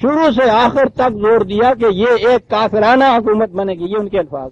شروع سے آخر تک زور دیا کہ یہ ایک کافرانہ حکومت بنے گی، یہ ان کے الفاظ۔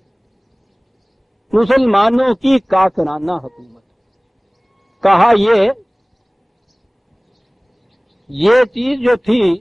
مسلمانوں کی کافرانہ حکومت۔ کہا یہ یہ چیز جو تھی،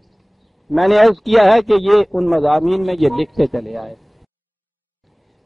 میں نے عرض کیا ہے کہ یہ ان مضامین میں یہ لکھتے چلے آئے۔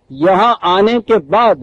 یہاں آنے کے بعد،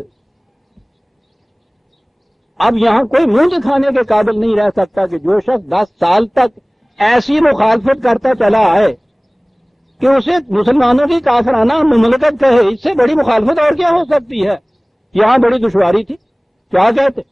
اب یہاں کوئی منہ دکھانے کے قابل نہیں رہ سکتا کہ جو شخص دس سال تک ایسی مخالفت کرتا چلا آئے کہ اسے مسلمانوں کی کافرانہ مملکت کہے، اس سے بڑی مخالفت اور کیا ہو سکتی ہے؟ یہاں بڑی دشواری تھی۔ کیا کہتے؟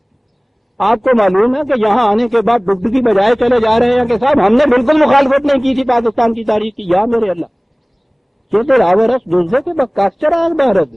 آپ کو معلوم ہے کہ یہاں آنے کے بعد ڈگڈگی بجائے چلے جا رہے ہیں کہ صاحب، ہم نے بالکل مخالفت نہیں کی تھی پاکستان کی تاریخ کی۔ یا میرے اللہ، یہ تو راورس دوسرے کے بکاس چراغ بھارت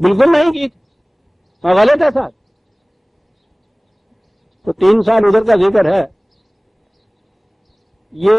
بالکل نہیں کی۔ تھی غلط ہے صاحب۔ تو تین سال ادھر کا ذکر ہے۔ یہ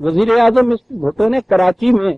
وزیر اعظم بھٹو نے کراچی میں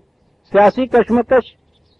سیاسی کشمکش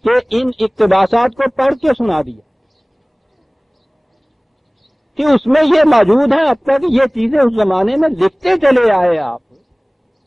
کے ان اقتباسات کو پڑھ کے سنا دیا۔ کہ اس میں یہ موجود ہے اب تک یہ چیزیں اس زمانے میں لکھتے چلے آئے آپ۔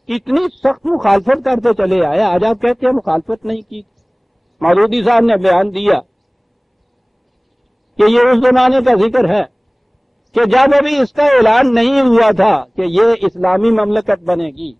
اتنی سخت مخالفت کرتے چلے آئے۔ آج آپ کہتے ہیں مخالفت نہیں کی۔ مودودی صاحب نے بیان دیا کہ یہ اس زمانے کا ذکر ہے کہ جب ابھی اس کا اعلان نہیں ہوا تھا کہ یہ اسلامی مملکت بنے گی،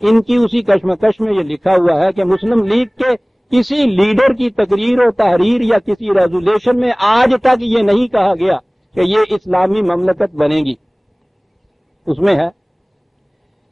ان کی اسی کشمکش میں یہ لکھا ہوا ہے کہ مسلم لیگ کے کسی لیڈر کی تقریر و تحریر یا کسی ریزولیشن میں آج تک یہ نہیں کہا گیا کہ یہ اسلامی مملکت بنے گی۔ اس میں ہے۔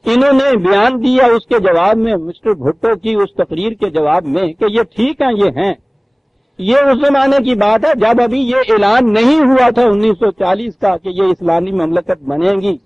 انہوں نے بیان دیا اس کے جواب میں مسٹر بھٹو کی اس تقریر کے جواب میں کہ یہ ٹھیک ہے یہ ہیں۔ یہ اس زمانے کی بات ہے جب ابھی یہ اعلان نہیں ہوا تھا انیس سو چالیس کا کہ یہ اسلامی مملکت بنے گی۔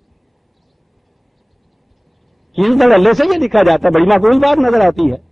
چیز اللہ سے یہ لکھا جاتا ہے؟ بڑی معقول بات نظر آتی ہے۔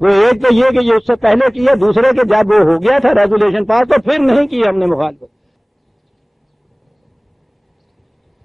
وہ ایک تو یہ کہ یہ اس سے پہلے کیا، دوسرے کے جب وہ ہو گیا تھا ریزولیشن پاس، تو پھر نہیں کی ہم نے مخالفت۔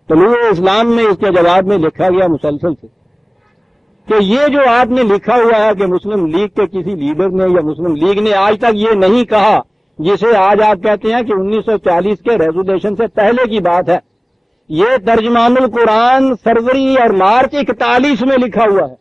طلوع اسلام میں اس کے جواب میں لکھا گیا مسلسل سے کہ یہ جو آپ نے لکھا ہوا ہے کہ مسلم لیگ کے کسی لیڈر نے یا مسلم لیگ نے آج تک یہ نہیں کہا، جسے آج آپ کہتے ہیں کہ انیس سو چالیس کے ریزولیشن سے پہلے کی بات ہے، یہ ترجمان القرآن فروری اور مارچ اکتالیس میں لکھا ہوا ہے۔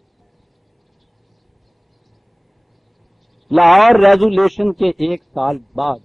لاہور ریزولیشن کے ایک سال بعد۔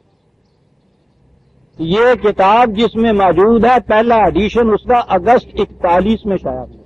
یہ کتاب جس میں موجود ہے، پہلا ایڈیشن اس کا اگست اکتالیس میں شاید ہوا۔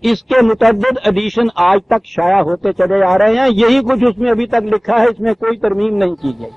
اس کے متعدد ایڈیشن آج تک شائع ہوتے چلے آ رہے ہیں۔ یہی کچھ اس میں ابھی تک لکھا ہے، اس میں کوئی ترمیم نہیں کی گئی۔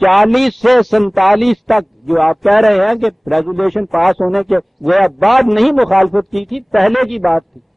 چالیس سے سینتالیس تک جو آپ کہہ رہے ہیں کہ ریزولیشن پاس ہونے کے وہ بعد نہیں مخالفت کی تھی، پہلے کی بات تھی۔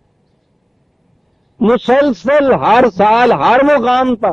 مسلسل ہر سال، ہر مقام پر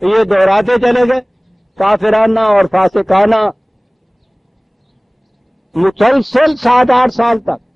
یہ دہراتے چلے گئے۔ کافرانہ اور فاسقانہ۔ مسلسل سات آٹھ سال تک۔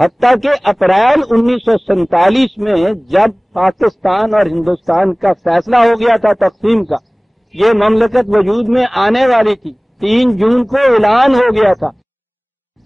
حتیٰ کہ اپریل انیس سو سینتالیس میں جب پاکستان اور ہندوستان کا فیصلہ ہو گیا تھا تقسیم کا، یہ مملکت وجود میں آنے والی تھی۔ تین جون کو اعلان ہو گیا تھا۔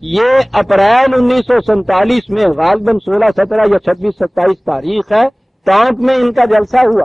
یہ اپریل انیس سو سینتالیس میں غالباً سولہ سترہ یا چھبیس ستائیس تاریخ ہے، ٹانک میں ان کا جلسہ ہوا۔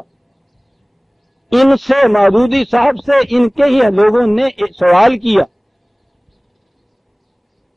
ان سے مودودی صاحب سے ان کے ہی لوگوں نے سوال کیا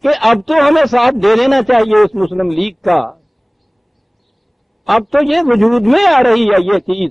کہ اب تو ہمیں ساتھ دے لینا چاہیے اس مسلم لیگ کا۔ اب تو یہ وجود میں آ رہی ہے یہ چیز۔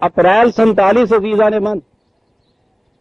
اپریل سینتالیس عزیزہ نے من۔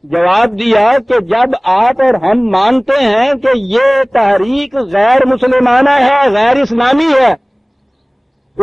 جواب دیا کہ جب آپ اور ہم مانتے ہیں کہ یہ تحریک غیر مسلمانہ ہے، غیر اسلامی ہے،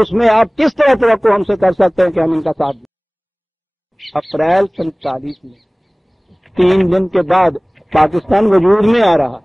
اس میں آپ کس طرح توقع ہم سے کر سکتے ہیں کہ ہم ان کا ساتھ دیں؟ اپریل سینتالیس میں، تین دن کے بعد پاکستان وجود میں آ رہا۔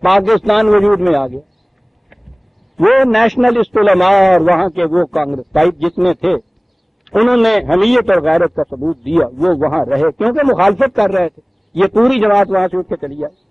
پاکستان وجود میں آ گیا۔ وہ نیشنلسٹ علماء اور وہاں کے وہ کانگریس ٹائپ جتنے تھے انہوں نے حمیت اور غیرت کا ثبوت دیا، وہ وہاں رہے، کیونکہ مخالفت کر رہے تھے۔ یہ پوری جماعت وہاں سے اٹھ کے چلی آئی۔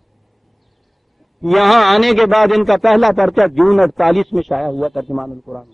یہاں آنے کے بعد ان کا پہلا پرچہ جون اڑتالیس میں شائع ہوا، ترجمان القرآن۔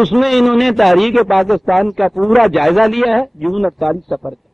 اس میں انہوں نے تحریک پاکستان کا پورا جائزہ لیا ہے، جون اڑتالیس کا پرچہ۔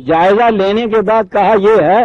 جائزہ لینے کے بعد کہا یہ ہے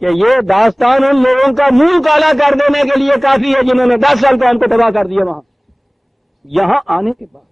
کہ یہ داستان ان لوگوں کا منہ کالا کر دینے کے لیے کافی ہے، جنہوں نے دس سال کو ہم کو تباہ کر دیا وہاں۔ یہاں آنے کے بعد۔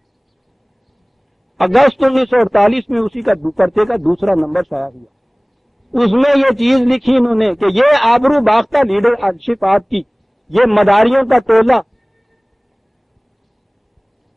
اگست انیس سو اڑتالیس میں اسی کا پرچے کا دوسرا نمبر شاید ہوا۔ اس میں یہ چیز لکھی انہوں نے کہ یہ آبرو باختہ لیڈر ارشف آپ کی، یہ مداریوں کا ٹولہ،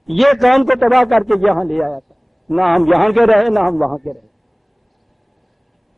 یہ کام کو تباہ کر کے یہاں لے آیا تھا۔ نہ ہم یہاں کے رہے، نہ ہم وہاں کے رہے۔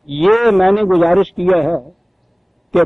یہ میں نے گزارش کیا ہے کہ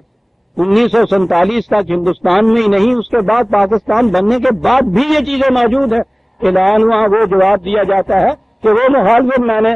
انیس سو سینتالیس تک ہندوستان میں ہی نہیں، اس کے بعد پاکستان بننے کے بعد بھی یہ چیزیں موجود ہیں۔ اعلان وہاں وہ جواب دیا جاتا ہے کہ وہ مخالفت میں نے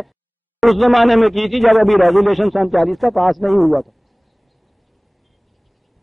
اس زمانے میں کی تھی جب ابھی ریزولوشن سن چالیس کا پاس نہیں ہوا تھا۔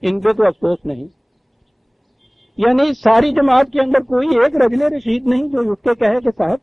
ان پہ تو افسوس نہیں۔ یعنی ساری جماعت کے اندر کوئی ایک رجل رشید نہیں جو اٹھ کے کہے کہ صاحب،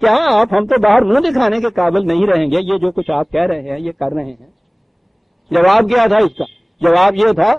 کیا آپ ہم تو باہر منہ دکھانے کے قابل نہیں رہیں گے؟ یہ جو کچھ آپ کہہ رہے ہیں، یہ کر رہے ہیں۔ جواب کیا تھا اس کا؟ جواب یہ تھا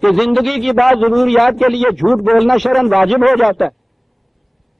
کہ زندگی کی بات ضروریات کے لیے جھوٹ بولنا شرم واجب ہو جاتا ہے۔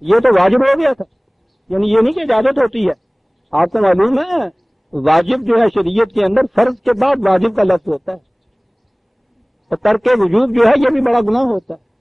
یہ تو واجب ہو گیا تھا۔ یعنی یہ نہیں کہ اجازت ہوتی ہے۔ آپ کو معلوم ہے، واجب جو ہے شریعت کے اندر فرض کے بعد واجب کا لفظ ہوتا ہے۔ اور ترک وجود جو ہے، یہ بھی بڑا گناہ ہوتا ہے۔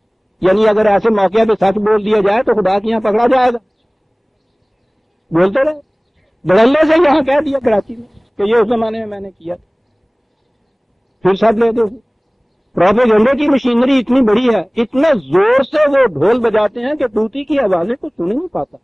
یعنی اگر ایسے موقع پہ سچ بول دیا جائے تو خدا کے یہاں پکڑا جائے گا۔ بولتے رہے۔ دڑلے سے یہاں کہہ دیا کراچی میں کہ یہ اس زمانے میں میں نے کیا تھا۔ پھر سب لے پروپیگنڈے کی مشینری اتنی بڑی ہے اتنے زور سے وہ ڈھول بجاتے ہیں کہ توتی کی آوازیں کو سن نہیں پاتا۔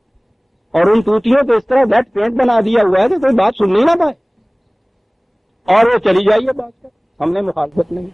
اور ان توتیوں کو اس طرح ویٹ پینٹ بنا دیا ہوا ہے کہ کوئی بات سن نہیں نہ پائے۔ اور وہ چلی جائیے بات کر ہم نے مخالفت نہیں۔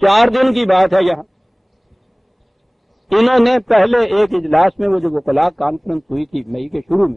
چار دن کی بات ہے یہاں۔ انہوں نے پہلے ایک اجلاس میں وہ جو وکلا کانفرنس ہوئی تھی مئی کے شروع میں۔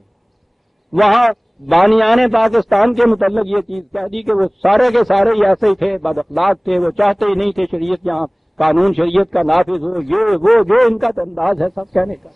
وہاں بانیان پاکستان کے متعلق یہ چیز کہہ دی کہ وہ سارے کے سارے ہی ایسے ہی تھے، بد اخلاق تھے، وہ چاہتے ہی نہیں تھے شریعت یہاں، قانون شریعت کا نافذ ہو، یہ وہ جو ان کا انداز ہے سب کہنے کا۔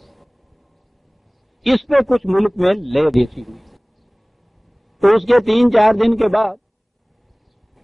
اس پہ کچھ ملک میں لے دیتی ہوئی۔ تو اس کے تین چار دن کے بعد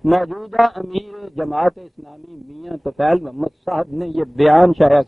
موجودہ امیر جماعت اسلامی میاں توفیل محمد صاحب نے یہ بیان شاید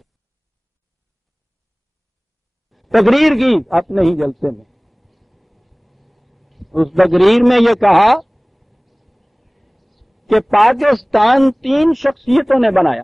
تقریر کی اپنے ہی جلسے میں۔ اس تقریر میں یہ کہا کہ پاکستان تین شخصیتوں نے بنایا۔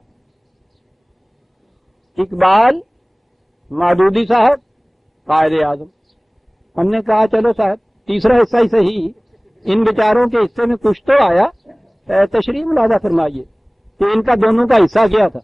اقبال، مادودی صاحب، قائد اعظم۔ ہم نے کہا، چلو صاحب، تیسرا حصہ ہی صحیح ان بیچاروں کے حصے میں کچھ تو آیا۔ تشریح ملازہ فرمائیے کہ ان کا دونوں کا حصہ کیا تھا۔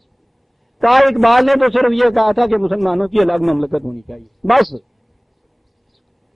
کہا، اقبال نے تو صرف یہ کہا تھا کہ مسلمانوں کی الگ مملکت ہونی چاہیے۔ بس۔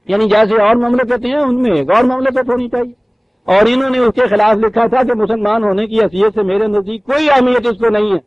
یعنی جیسے اور مملکتیں ہیں، ان میں ایک اور مملکت ہونی چاہیے۔ اور انہوں نے اس کے خلاف لکھا تھا کہ مسلمان ہونے کی حیثیت سے میرے نزدیک کوئی اہمیت اس کو نہیں ہے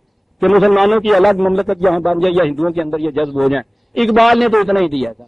کہ مسلمانوں کی الگ مملکت یہاں بن جائے یا ہندوؤں کے اندر یہ جذب ہو جائیں۔ اقبال نے تو اتنا ہی دیا تھا۔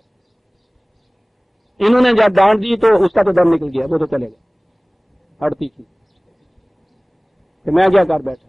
انہوں نے جب ڈانٹ دی تو اس کا تو دم نکل گیا، وہ تو چلے گا ہڑتی تھی کہ میں کیا کر بیٹھا؟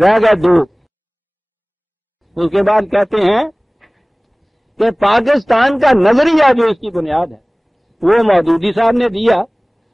رہ گئے دو۔ اس کے بعد کہتے ہیں کہ پاکستان کا نظریہ جو اس کی بنیاد ہے، وہ مودودی صاحب نے دیا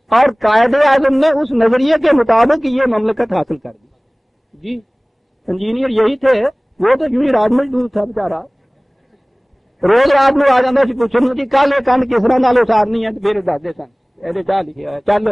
اور قائد اعظم نے اس نظریے کے مطابق یہ مملکت حاصل کر دی۔ جی انجینئر یہی تھے، وہ تو کیونکہ راج مزدور تھا بےچارا روز رات میں آ جانا سی پوچھنے کی کل یہ کنڈ کس طرح نال اتارنی ہے پھر دستے سن۔ یہ چاہ لکھا ہے، چل۔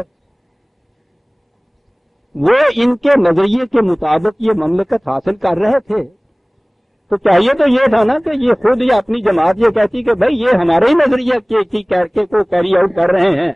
وہ ان کے نظریے کے مطابق یہ مملکت حاصل کر رہے تھے۔ تو چاہیے تو یہ تھا نا کہ یہ خود یا اپنی جماعت یہ کہتی کہ بھائی یہ ہمارے ہی نظریہ کی کو کیری آؤٹ کر رہے ہیں۔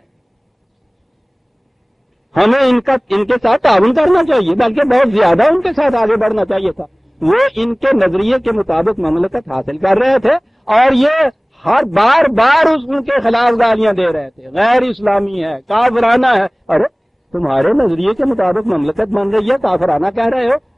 ہمیں ان کا ان کے ساتھ تعاون کرنا چاہیے، بلکہ بہت زیادہ ان کے ساتھ آگے بڑھنا چاہیے تھا۔ وہ ان کے نظریے کے مطابق مملکت حاصل کر رہے تھے اور یہ ہر بار بار اس ان کے خلاف گالیاں دے رہے تھے۔ غیر اسلامی ہے، کافرانہ ہے۔ ارے، تمہارے نظریے کے مطابق مملکت بن رہی ہے، کافرانہ کہہ رہے ہو۔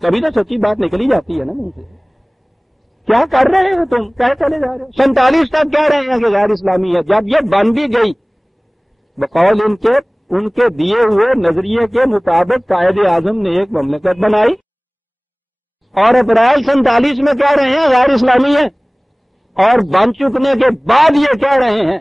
کبھی تو سچی بات نکلی جاتی ہے نا مجھ سے۔ کیا کر رہے ہو تم؟ کیا چلے جا رہے ہو سینتالیس تک کہہ رہے ہیں کہ غیر اسلامی ہے۔ جب یہ بن بھی گئی، بقول ان کے ان کے دیے ہوئے نظریے کے مطابق قائد اعظم نے ایک مملکت بنائی۔ اور اپریل سینتالیس میں کہہ رہے ہیں غیر اسلامی ہے۔ اور بن چکنے کے بعد یہ کہہ رہے ہیں۔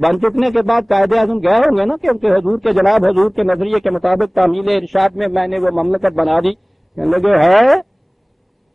بن چکنے کے بعد قائد اعظم گئے ہوں گے نا کہ حضور کے جناب، حضور کے نظریے کے مطابق تعمیل ارشاد میں میں نے وہ مملکت بنا دی۔ کہنے لگے، ہے؟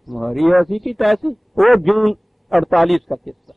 تمہاری ایسی کی تیسی وہ جون اڑتالیس کا قصہ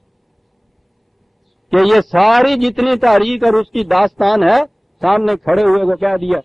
کہ یہ ساری جتنی تاریخ اور اس کی داستان ہے، سامنے کھڑے ہوئے کو کہہ دیا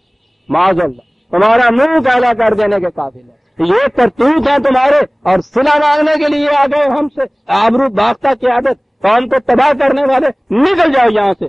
معذ اللہ، تمہارا منہ کالا کر دینے کے قابل ہے۔ یہ کرتوت ہے تمہارے، اور سلا مانگنے کے لیے آ گئے ہم سے۔ آبرو باختہ کی عادت، قوم کو تباہ کرنے والے، نکل جاؤ یہاں سے۔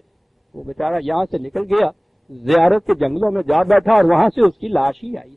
وہ بیچارہ یہاں سے نکل گیا، زیارت کے جنگلوں میں جا بیٹھا اور وہاں سے اس کی لاش ہی آئی۔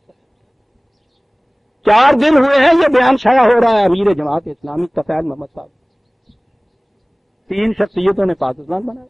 چار دن ہوئے ہیں، یہ بیان شایا ہو رہا ہے۔ امیر جماعت اسلامی تفیل محمد صاحب۔ تین شخصیتوں نے پاکستان بنایا۔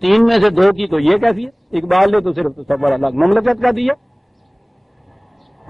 تین میں سے دو کی تو یہ کیسی ہے اقبال نے تو صرف تصور الگ مملکت کا دیا۔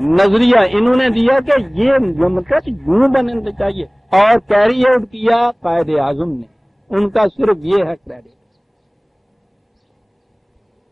نظریہ انہوں نے دیا کہ یہ مملکت یوں بننے چاہیے۔ اور کیریئر کیا قائد اعظم نے۔ ان کا صرف یہ ہے کریڈٹ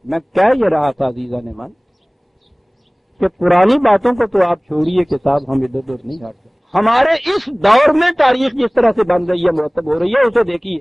میں کہہ یہ رہا تھا عزیزہ نے من کہ پرانی باتوں کو تو آپ چھوڑیے کہ صاحب ہم ادھر ادھر نہیں ہٹتے۔ ہمارے اس دور میں تاریخ جس طرح سے بن رہی ہے مرتب ہو رہی ہے، اسے دیکھیے۔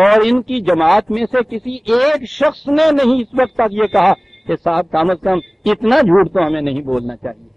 اور ان کی جماعت میں سے کسی ایک شخص نے نہیں اس وقت تک یہ کہا کہ صاحب، کم از کم اتنا جھوٹ تو ہمیں نہیں بولنا چاہیے۔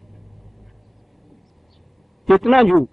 کتنا جھوٹ۔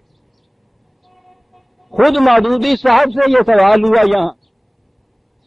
خود مادودی صاحب سے یہ سوال ہوا یہاں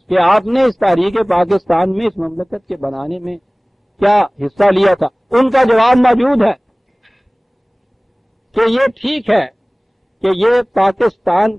کہ آپ نے اس تاریخ پاکستان میں اس مملکت کے بنانے میں کیا حصہ لیا تھا؟ ان کا جواب موجود ہے کہ یہ ٹھیک ہے کہ یہ پاکستان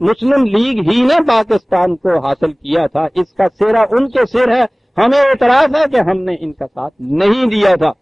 مسلم لیگ ہی نے پاکستان کو حاصل کیا تھا۔ اس کا سیرا ان کے سر ہے۔ ہمیں اعتراف ہے کہ ہم نے ان کا ساتھ نہیں دیا تھا۔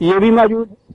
یہ بھی موجود ہے۔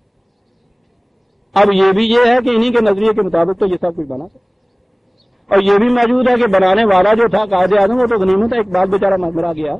اب یہ بھی یہ ہے کہ انہی کے نظریے کے مطابق تو یہ سب کچھ بنا۔ تھا اور یہ بھی موجود ہے کہ بنانے والا جو تھا قائد اعظم، وہ تو غنیمت ہے۔ ایک بات بیچارہ مرا گیا۔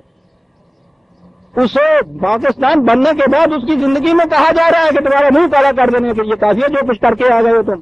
اسے پاکستان بننے کے بعد اس کی زندگی میں کہا جا رہا ہے کہ تمہارا منہ کالا کر دینے کے یہ کافی ہے، جو کچھ کر کے آ گئے ہو تم۔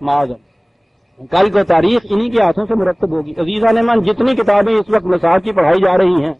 معذم کل کو تاریخ انہی کے ہاتھوں سے مرتب ہوگی۔ عزیزہ نعمان جتنی کتابیں اس وقت مساج کی پڑھائی جا رہی ہیں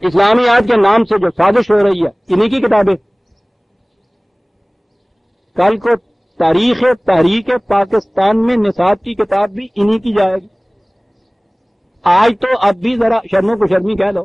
اسلامیات کے نام سے جو سازش ہو رہی ہے، انہی کی کتابیں۔ کل کو تاریخ تحریک پاکستان میں نصاب کی کتاب بھی انہی کی جائے گی۔ آج تو اب بھی ذرا شرموں کو شرمی کہہ لو۔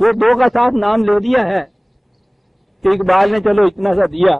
وہ دو کا ساتھ نام لے دیا ہے۔ کہ اقبال نے چلو اتنا سا دیا۔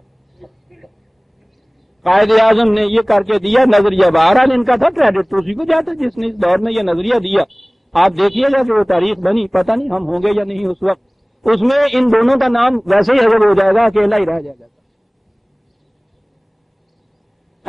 قائد اعظم نے یہ کر کے دیا، نظریہ بہرحال ان کا تھا کریڈٹ تو اسی کو جاتا، جس نے اس دور میں یہ نظریہ دیا۔ آپ دیکھیے گا کہ وہ تاریخ بنی، پتہ نہیں ہم ہوں گے یا نہیں اس وقت۔ اس میں ان دونوں کا نام ویسے ہی حضر ہو جائے گا، اکیلا ہی رہ جائے گا۔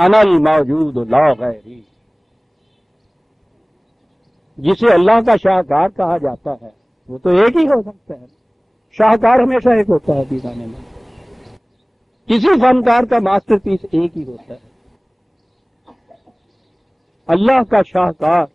انل موجود لا غیری۔ جسے اللہ کا شاہکار کہا جاتا ہے۔ وہ تو ایک ہی ہو سکتا ہے۔ شاہکار ہمیشہ ایک ہوتا ہے دیوانے میں۔ کسی فنکار کا ماسٹر پیس ایک ہی ہوتا ہے۔ اللہ کا شاہکار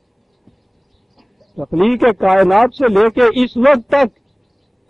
تخلیق کائنات سے لے کے اس وقت تک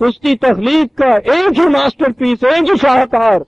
اس کی تخلیق کا ایک ہی ماسٹر پیس، ایک ہی شاہکار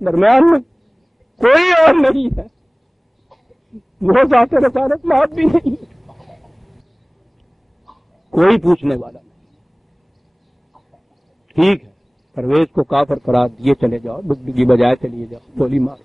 درمیان میں کوئی اور نہیں ہے۔ وہ ذات رسالت مات بھی نہیں۔ ہے کوئی پوچھنے والا نہیں۔ ٹھیک ہے، پرویز کو کافر قرار دیے چلے جاؤ، ڈگڈگی بجائے چلیے جاؤ، گولی مار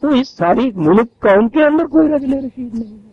تو اس ساری ملک قوم کے اندر کوئی رجل رشید نہیں ہے۔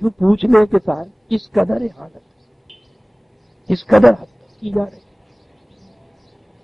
جو پوچھنے کے ساتھ کس قدر حالت کس قدر حد کی جا رہی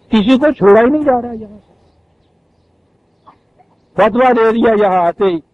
کسی کو چھوڑا ہی نہیں جا رہا یہاں سے۔ فتوا دے دیا، یہاں آتے ہی۔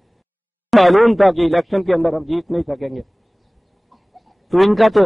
معلوم تھا کہ الیکشن کے اندر ہم جیت نہیں سکیں گے۔ تو ان کا تو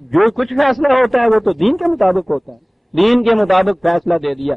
جو کچھ فیصلہ ہوتا ہے وہ تو دین کے مطابق ہوتا ہے۔ دین کے مطابق فیصلہ دے دیا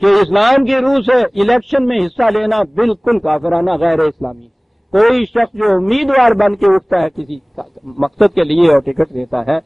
کہ اسلام کی روح سے الیکشن میں حصہ لینا بالکل کافرانہ غیر اسلامی۔ کوئی شخص جو امیدوار بن کے اٹھتا ہے کسی مقصد کے لیے اور ٹکٹ دیتا ہے،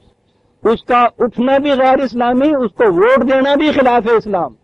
اس کا اٹھنا بھی غیر اسلامی، اس کو ووٹ دینا بھی خلاف اسلام۔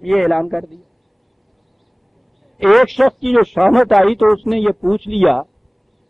یہ اعلان کر دیا۔ ایک شخص کی جو شامت آئی تو اس نے یہ پوچھ لیا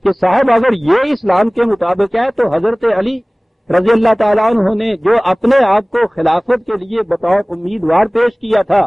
کہ صاحب، اگر یہ اسلام کے مطابق ہے تو حضرت علی رضی اللہ تعالیٰ عنہ نے جو اپنے آپ کو خلافت کے لیے بطور امیدوار پیش کیا تھا،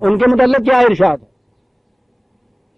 ان کے متعلق کیا ارشاد ہے؟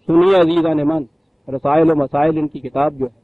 سنیے عزیزہ نمان رسائل و مسائل ان کی کتاب جو ہے،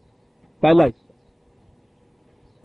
پہلا حصہ۔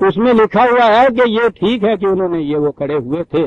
اس میں لکھا ہوا ہے کہ یہ ٹھیک ہے کہ انہوں نے یہ وہ کھڑے ہوئے تھے،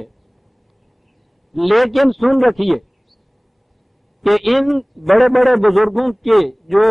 لیکن سن رکھیے کہ ان بڑے بڑے بزرگوں کے جو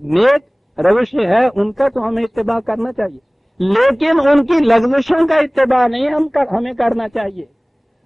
نیک روش ہے ان کا تو ہمیں اتباع کرنا چاہیے۔ لیکن ان کی لغزشوں کا اتباع نہیں ہم کر ہمیں کرنا چاہیے۔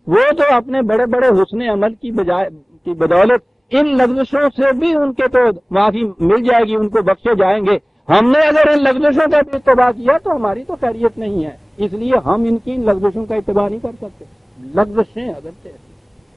وہ تو اپنے بڑے بڑے حسن عمل کی بجائے، کی بدولت، ان لغزشوں سے بھی ان کے تو معافی مل جائے گی، ان کو بخشے جائیں گے۔ ہم نے اگر ان لغزشوں کا بھی اتباع کیا تو ہماری تو خیریت نہیں ہے۔ اس لیے ہم ان کی لغزشوں کا اتباع نہیں کر سکتے۔ لغزشیں اگر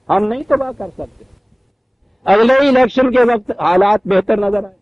ہم نہیں تباہ کر سکتے۔ اگلے الیکشن کے وقت حالات بہتر نظر آئے۔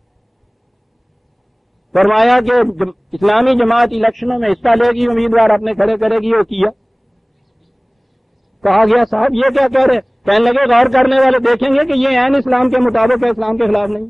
فرمایا کہ اسلامی جماعت الیکشنوں میں حصہ لے گی، امیدوار اپنے کھڑے کرے گی، وہ کیا؟ کہا گیا، صاحب، یہ کیا کہہ رہے کہنے لگے، غور کرنے والے دیکھیں گے کہ یہ عین اسلام کے مطابق ہے، اسلام کے خلاف نہیں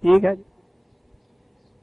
ٹھیک ہے جی۔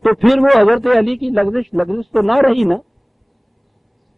تو پھر وہ حضرت علی کی لگزش لگزش تو نہ رہی نا،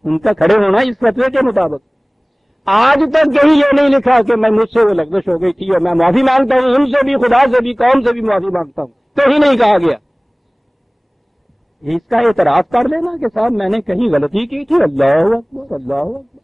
ان کا کھڑے ہونا اس فتوے کے مطابق۔ آج تک کہیں یہ نہیں لکھا کہ میں مجھ سے وہ لگزش ہو گئی تھی اور میں معافی مانگتا ہوں، ان سے بھی، خدا سے بھی، قوم سے بھی معافی مانگتا ہوں۔ کہیں نہیں کہا گیا۔ اس کا اعتراف کر لینا کہ صاحب میں نے کہیں غلطی کی تھی۔ اللہ اکبر اللہ اکبر۔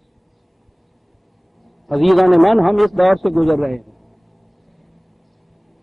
عزیزان من ہم اس دور سے گزر رہے ہیں۔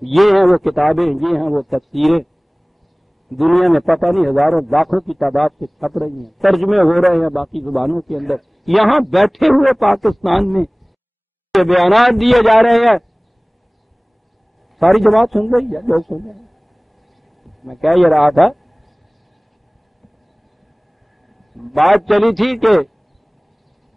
یہ ہیں وہ کتابیں، یہ ہیں وہ تفسیریں۔ دنیا میں پتہ نہیں ہزاروں لاکھوں کی تعداد سے چھپ رہی ہیں۔ ترجمے ہو رہے ہیں باقی زبانوں کے اندر۔ یہاں بیٹھے ہوئے پاکستان میں بیانات دیے جا رہے ہیں۔ ساری جماعت سن رہی ہے، لوگ سن رہے ہیں۔ میں کہہ یہ رہا تھا۔ بات چلی تھی کہ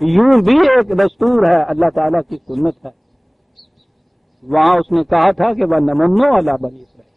یوں بھی ایک دستور ہے، اللہ تعالی کی سنت ہے۔ وہاں اس نے کہا تھا کہ وہ نمنو اللہ بنی اسرائیل۔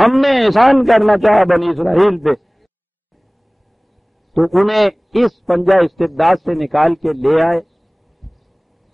ہم نے احسان کرنا چاہا بنی اسرائیل پہ۔ تو انہیں اس پنجہ استبداد سے نکال کے لے آئے۔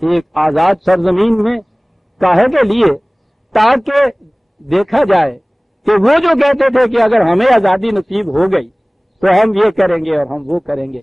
ایک آزاد سرزمین میں کاہے کے لیے تاکہ دیکھا جائے کہ وہ جو کہتے تھے کہ اگر ہمیں آزادی نصیب ہو گئی تو ہم یہ کریں گے اور ہم وہ کریں گے۔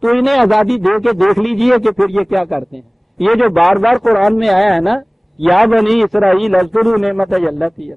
تو انہیں آزادی دے کے دیکھ لیجیے کہ پھر یہ کیا کرتے ہیں۔ یہ جو بار بار قرآن میں آیا ہے نا، یا بنی اسرائیل ازگرو نعمت اللہ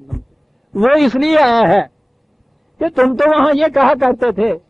وہ اس لیے آیا ہے کہ تم تو وہاں یہ کہا کرتے تھے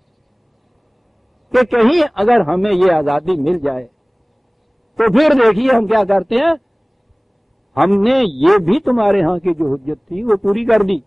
کہ کہیں اگر ہمیں یہ آزادی مل جائے، تو پھر دیکھیے ہم کیا کرتے ہیں؟ ہم نے یہ بھی تمہارے ہاں کی جو حجت تھی، وہ پوری کر دی۔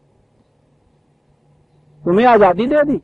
تمہیں آزادی دے دی۔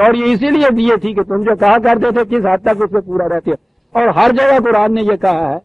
اور یہ اسی لیے دیے تھی کہ تم جو کہا کرتے تھے، کس حد تک اس پہ پورا رہتے اور ہر جگہ قرآن نے یہ کہا ہے،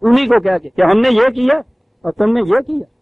انہی کو کیا کہ ہم نے یہ کیا اور تم نے یہ کیا۔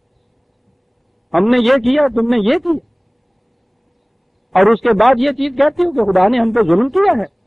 ہم نے یہ کیا تم نے یہ کیا۔ اور اس کے بعد یہ چیز کہتی ہوں کہ خدا نے ہم پہ ظلم کیا ہے۔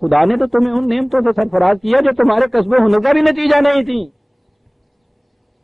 خدا نے تو تمہیں ان نعمتوں سے سرفراز کیا جو تمہارے قصبے ہونے کا بھی نتیجہ نہیں تھی۔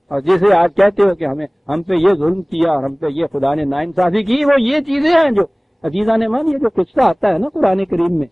اور جسے آج کہتے ہو کہ ہمیں ہم پہ یہ ظلم کیا اور ہم پہ یہ خدا نے نا انصافی کی، وہ یہ چیزیں ہیں جو عزیزہ نے مان یہ جو قصہ آتا ہے نا قرآن کریم میں۔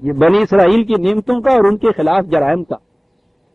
یہ بنی اسرائیل کی نعمتوں کا اور ان کے خلاف جرائم کا۔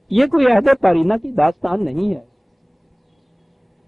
یہ کوئی عہد پارینہ کی داستان نہیں ہے۔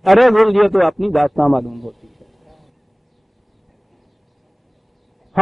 ارے بول دیا تو اپنی داستان معلوم ہوتی ہے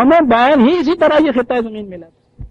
ہمیں بین ہی اسی طرح یہ خطہ زمین ملا تھا۔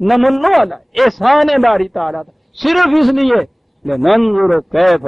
نمنو والا احسان باری تارا تھا۔ صرف اس لیے ننظر کیف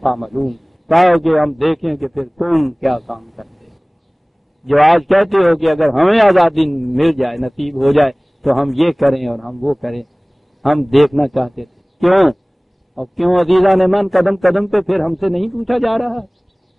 تعملون۔ تاکہ ہم دیکھیں کہ پھر تم کیا کام کرتے جو آج کہتے ہو کہ اگر ہمیں آزادی مل جائے، نصیب ہو جائے، تو ہم یہ کریں اور ہم وہ کریں۔ ہم دیکھنا چاہتے تھے۔ کیوں؟ اور کیوں عزیزہ نے من قدم قدم پہ پھر ہم سے نہیں پوچھا جا رہا؟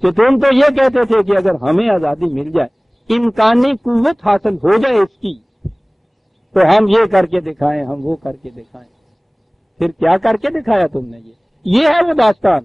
کہ تم تو یہ کہتے تھے کہ اگر ہمیں آزادی مل جائے امکانی قوت حاصل ہو جائے اس کی، تو ہم یہ کر کے دکھائیں، ہم وہ کر کے دکھائیں۔ پھر کیا کر کے دکھایا تم نے یہ؟ یہ ہے وہ داستان۔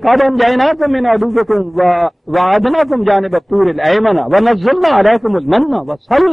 قدم جائنا تم ان ادو کے تم وادنا تم جانے بور ایمنا و نزلنا علیہ المنا و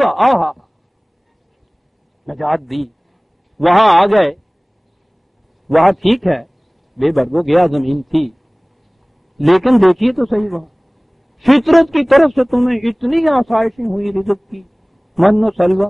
آہا۔ نجات دی۔ وہاں آ گئے۔ وہاں ٹھیک ہے۔ بے برگو گیا زمین تھی۔ لیکن دیکھیے تو صحیح وہاں۔ فطرت کی طرف سے تمہیں اتنی آسائشیں ہوئی رزق کی من و سلوا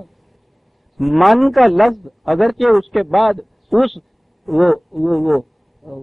من کا لفظ اگرچہ اس کے بعد اس وہ وہ, وہ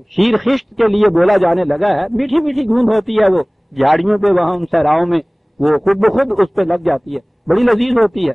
شیر خشت کے لیے بولا جانے لگا ہے میٹھی میٹھی گوند ہوتی ہے وہ جھاڑیوں پہ وہاں ان سہراؤں میں وہ خود بخود اس پہ لگ جاتی ہے بڑی لذیذ ہوتی ہے۔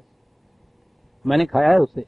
میں نے کھایا ہے اسے۔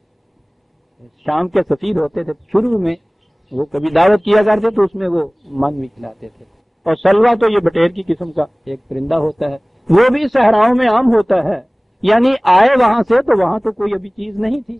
شام کے سفید ہوتے تھے شروع میں وہ کبھی دعوت کیا کرتے تو اس میں وہ من بھی کھلاتے تھے۔ اور سلوا تو یہ بٹیر کی قسم کا ایک پرندہ ہوتا ہے۔ وہ بھی صحراؤں میں عام ہوتا ہے۔ یعنی آئے وہاں سے تو وہاں تو کوئی ابھی چیز نہیں تھی۔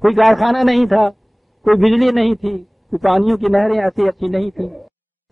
کوئی کارخانہ نہیں تھا، کوئی بجلی نہیں تھی، کوئی پانیوں کی نہریں ایسی اچھی نہیں تھی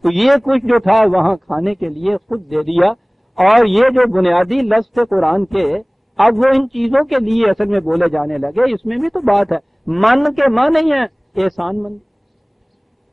تو یہ کچھ جو تھا وہاں کھانے کے لیے خود دے دیا۔ اور یہ جو بنیادی لفظ تھے قرآن کے، اب وہ ان چیزوں کے لیے اصل میں بولے جانے لگے۔ اس میں بھی تو بات ہے۔ من کے ماں نہیں ہے احسان مند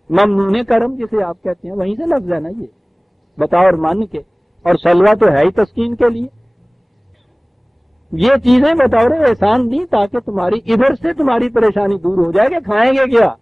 ممنون کرم جسے آپ کہتے ہیں، وہیں سے لفظ ہے نا یہ۔ بتاؤ اور مان کے۔ اور سلوا تو ہے ہی تسکین کے لیے۔ یہ چیزیں بتاؤ رہے، احسان دی تاکہ تمہاری، ادھر سے تمہاری پریشانی دور ہو جائے کہ کھائیں گے کیا؟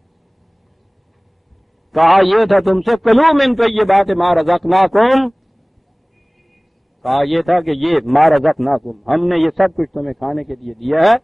کہا، یہ تھا تم سے، کلو من پہ یہ بات مار رزق نہ کہا، یہ تھا کہ یہ مار ازک نہ ہم نے یہ سب کچھ تمہیں کھانے کے لیے دیا ہے۔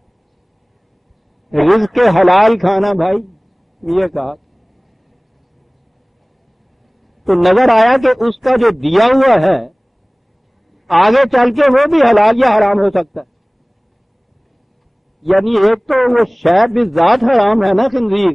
رزق کے حلال کھانا بھائی، یہ کہا۔ تو نظر آیا کہ اس کا جو دیا ہوا ہے، آگے چل کے وہ بھی حلال یا حرام ہو سکتا ہے۔ یعنی ایک تو وہ شاید بھی ذات حرام ہے نا خنزیر۔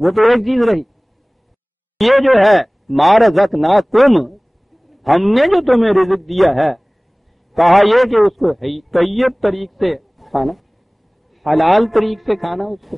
وہ تو ایک چیز رہی۔ یہ جو ہے مار زک نہ تم ہم نے جو تمہیں رزق دیا ہے۔ کہا یہ کہ اس کو طیب طریق سے کھانا، حلال طریق سے کھانا اس کو۔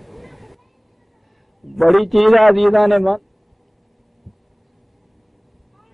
بڑی چیز ہے عزیزہ نے من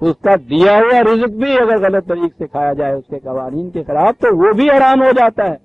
اس کا دیا ہوا رزق بھی اگر غلط طریق سے کھایا جائے اس کے قوانین کے خلاف تو وہ بھی حرام ہو جاتا ہے۔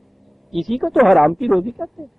اسی کو تو حرام کی روزی کرتے ہیں۔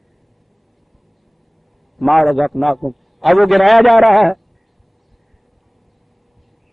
ماں رزق ناکم اب وہ گرایا جا رہا ہے۔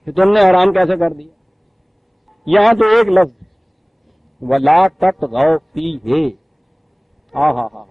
کہ تم نے حرام کیسے کر دیا؟ یہاں تو ایک لفظ ولا تت غو پی ہے ہاں ہاں ہاں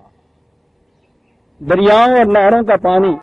دریاؤں اور نہروں کا پانی،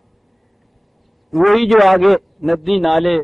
وہی جو آگے ندی، نالے،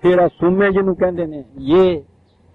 پھر سومے جنو کہ یہ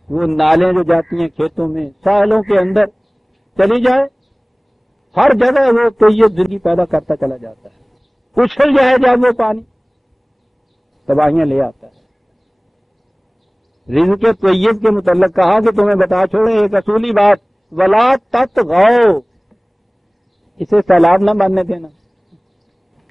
وہ نالے جو جاتی ہیں کھیتوں میں، ساحلوں کے اندر چلی جائے، ہر جگہ وہ طیب زندگی پیدا کرتا چلا جاتا ہے۔ اچھل جائے جب وہ پانی، تباہیاں لے آتا ہے۔ رزق کے طیب کے متعلق کہا کہ تمہیں بتا چھوڑے، ایک اصولی بات، ولا تت غو اسے سیلاب نہ بننے دینا۔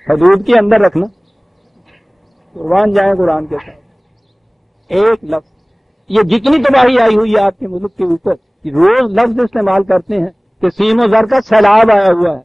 حدود کے اندر رکھنا۔ قربان جائیں قرآن کے ساتھ۔ ایک لفظ۔ یہ جتنی تباہی آئی ہوئی ہے آپ کے ملک کے اوپر روز لفظ استعمال کرتے ہیں کہ سیم و زر کا سیلاب آیا ہوا ہے۔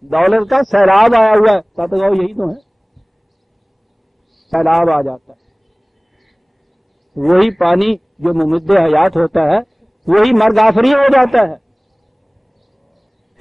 دولت کا سیلاب آیا ہوا ہے۔ تت گاؤ یہی تو ہے۔ سیلاب آ جاتا ہے۔ وہی پانی جو ممد حیات ہوتا ہے، وہی مرگافری ہو جاتا ہے۔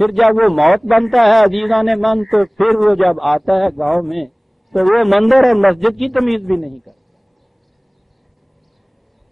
پھر جب وہ موت بنتا ہے عزیزہ نے من، تو پھر وہ جب آتا ہے گاؤں میں، تو وہ مندر اور مسجد کی تمیز بھی نہیں کرتا۔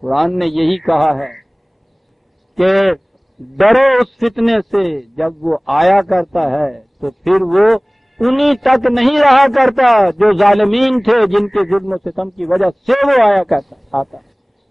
قرآن نے یہی کہا ہے کہ ڈرو اس فتنے سے، جب وہ آیا کرتا ہے، تو پھر وہ انہی تک نہیں رہا کرتا جو ظالمین تھے جن کے ظلم و ستم کی وجہ سے وہ آیا کرتا، آتا۔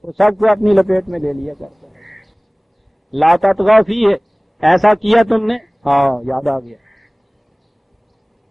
وہ سب کو اپنی لپیٹ میں لے لیا کرتا۔ لاتا تو ہے ایسا کیا تم نے؟ ہاں یاد آ گیا۔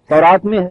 تورات میں ہے۔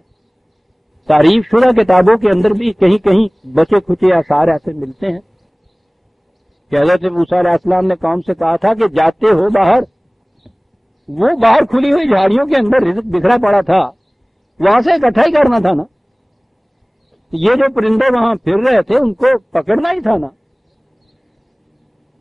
تعریف شدہ کتابوں کے اندر بھی کہیں کہیں بچے کھچے آثار ایسے ملتے ہیں۔ کہ حضرت موسا علیہ السلام نے کام سے کہا تھا کہ جاتے ہو باہر۔ وہ باہر کھلی ہوئی جھاڑیوں کے اندر رزق بکھرا پڑا تھا۔ وہاں سے اکٹھا ہی کرنا تھا نا۔ یہ جو پرندے وہاں پھر رہے تھے، ان کو پکڑنا ہی تھا نا۔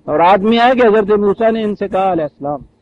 اور آدمی آئے کہ حضرت موسا نے ان سے کہا علیہ السلام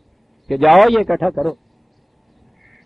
کہ جاؤ یہ اکٹھا کرو۔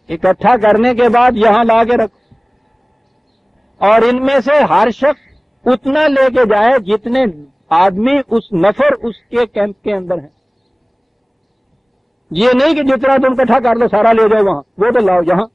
اکٹھا کرنے کے بعد یہاں لا کے رکھو۔ اور ان میں سے ہر شخص اتنا لے کے جائے جتنے آدمی اس نفر اس کے کیمپ کے اندر ہیں۔ یہ نہیں کہ جتنا تم اکٹھا کر لو، سارا لے جاؤ وہاں، وہ تو لاؤ یہاں۔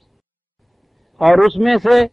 اور اس میں سے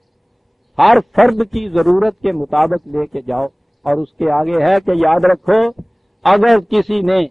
ہر فرد کی ضرورت کے مطابق لے کے جاؤ۔ اور اس کے آگے ہے کہ یاد رکھو، اگر کسی نے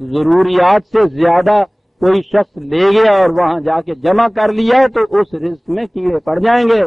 ضروریات سے زیادہ کوئی شخص لے گیا اور وہاں جا کے جمع کر لیا تو اس رزق میں کیڑے پڑ جائیں گے۔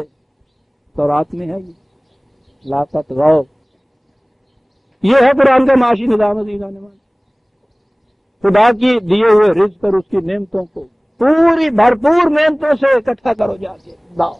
تو رات میں ہے یہ۔ لاپت غو یہ ہے قرآن کا معاشی نظام خدا کی دیے ہوئے رزق اور اس کی نعمتوں کو پوری بھرپور نعمتوں سے اکٹھا کرو جا کے۔ داؤ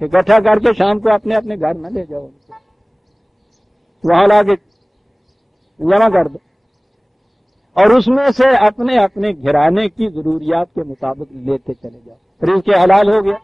اکٹھا کر کے شام کو اپنے اپنے گھر میں لے جاؤ۔ وہاں لا کے جمع کر دو۔ اور اس میں سے اپنے اپنے گھرانے کی ضروریات کے مطابق لیتے چلے جاؤ۔ پھر اس کے حلال ہو گیا۔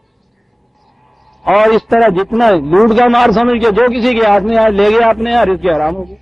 اور اس طرح جتنا لوٹ کا مار سمجھ کے جو کسی کے ہاتھ میں لے گیا اپنے یار اس کے حرام ہو گیا۔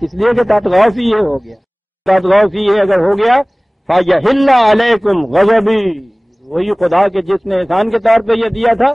اس لیے کہ تاتغوف ہی یہ ہو گیا۔ تاتغوف ہی یہ اگر ہو گیا فایا علیکم غضبی وہی خدا کے جس نے احسان کے طور پہ یہ دیا تھا،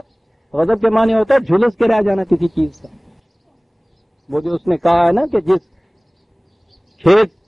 غضب کے معنی ہوتا ہے جھلس کے رہ جانا کسی چیز کا۔ وہ جو اس نے کہا ہے نا کہ جس کھیت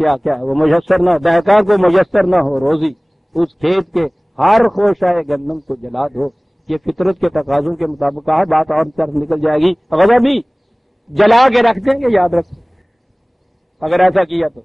کیا کیا وہ میسر نہ دہکار کو میسر نہ ہو، روزی۔ اس کھیت کے ہر خوش آئے گندم کو جلا دو۔ یہ فطرت کے تقاضوں کے مطابق کہا بات اور طرف نکل جائے گی۔ اگر جلا کے رکھ دیں گے، یاد رکھو اگر ایسا کیا تو۔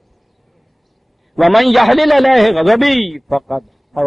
وہ غضبی فقط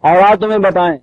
اور آج تمہیں بتائیں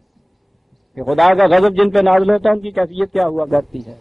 کہ خدا کا غضب جن پہ نازل ہوتا ہے، ان کی کیفیت کیا ہوا کرتی ہے؟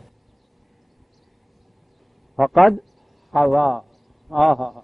فقد ہوا ہاں،, ہاں،, ہاں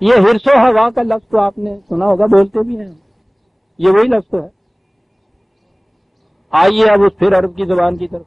یہ ہرس و ہوا کا لفظ تو آپ نے سنا ہوگا، بولتے بھی ہیں۔ یہ وہی لفظ تو ہے۔ آئیے اب اس پھر عرب کی زبان کی طرف۔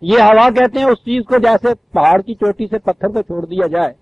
یہ ہوا کہتے ہیں، اس چیز کو جیسے پہاڑ کی چوٹی سے پتھر کو چھوڑ دیا جائے،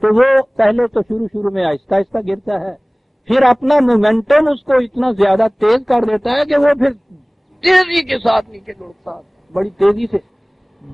تو وہ پہلے تو شروع شروع میں آہستہ آہستہ گرتا ہے۔ پھر اپنا مومینٹم اس کو اتنا زیادہ تیز کر دیتا ہے کہ وہ پھر تیزی کے ساتھ نیچے لوٹتا بڑی تیزی سے۔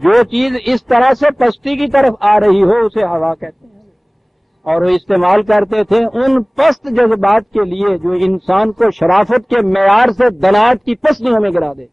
جو چیز اس طرح سے پستی کی طرف آ رہی ہو، اسے ہوا کہتے ہیں۔ اور وہ استعمال کرتے تھے ان پست جذبات کے لیے جو انسان کو شرافت کے معیار سے دناٹ کی پستیوں میں گرا دے۔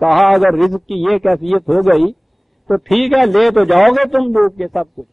کہا، اگر رزق کی یہ کیفیت ہو گئی، تو ٹھیک ہے، لے تو جاؤ گے تم لوگ کے سب کچھ۔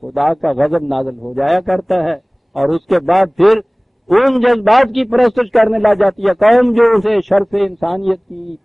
خدا کا غضب نازل ہو جایا کرتا ہے، اور اس کے بعد پھر ان جذبات کی پرستش کرنے لگ جاتی ہے۔ قوم جو اسے شرف انسانیت کی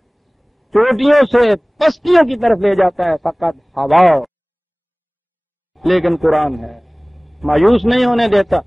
چوٹیوں سے پستیوں کی طرف لے جاتا ہے فقط ہوا۔ لیکن قرآن ہے۔ مایوس نہیں ہونے دیتا۔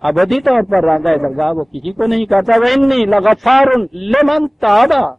ابدی طور پر راندہ درگاہ وہ کسی کو نہیں کرتا وہ انی لغفار لمن تابا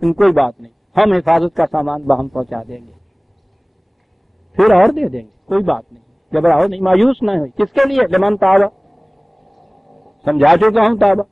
ان کوئی بات نہیں۔ ہم حفاظت کا سامان بہم پہنچا دیں گے۔ پھر اور دے دیں گے۔ کوئی بات نہیں۔ گھبراہو نہیں، مایوس نہ ہوئی۔ کس کے لیے؟ لمن تابا سمجھا چکا ہوں تابا۔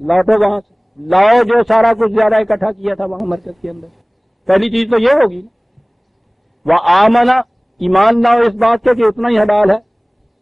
لوٹو وہاں سے۔ لاؤ جو سارا کچھ زیادہ اکٹھا کیا تھا وہاں مرکز کے اندر۔ پہلی چیز تو یہ ہوگی وہ آمنا ایمان نہ ہو اس بات کے کہ اتنا ہی حلال ہے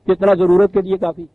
کتنا ضرورت کے لیے کافی۔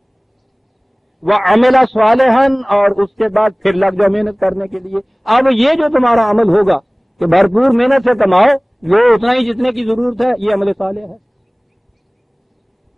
وہ عملہ صالحن اور اس کے بعد پھر لگ جاؤ محنت کرنے کے لیے۔ اب یہ جو تمہارا عمل ہوگا کہ بھرپور محنت سے کماؤ جو اتنا ہی جتنے کی ضرورت ہے، یہ عمل صالح ہے۔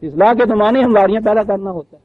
اصلاح کے زمانے ہمواریاں پیدا کرنا ہوتا ہے۔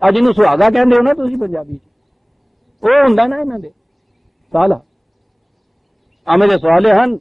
اج ان سہاگا کہ ہو نا تھی پنجابی وہ ہوں نا یہاں دے سالہ عمل صالحن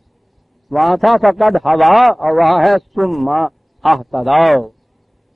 وہاں تھا فقد ہوا اور احتداؤ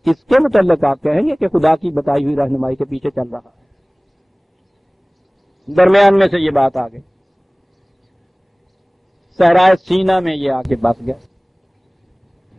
اس کے متعلق آپ کہیں گے کہ خدا کی بتائی ہوئی رہنمائی کے پیچھے چل رہا ہے درمیان میں سے یہ بات آ گئی سہرائے سینا میں یہ آ کے بس گیا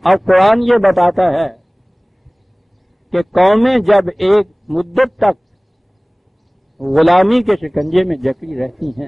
اب قرآن یہ بتاتا ہے کہ قومیں جب ایک مدت تک غلامی کے شکنجے میں جکڑی رہتی ہیں۔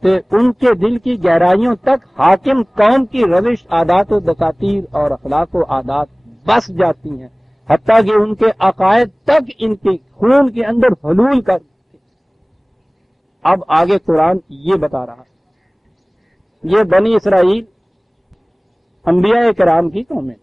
تو ان کے دل کی گہرائیوں تک حاکم قوم کی روش، عادات و دساتیر اور اخلاق و عادات بس جاتی ہیں۔ حتیٰ کہ ان کے عقائد تک ان کے خون کے اندر حلول کر۔ اب آگے قرآن یہ بتا رہا یہ بنی اسرائیل انبیاء کرام کی قومیں۔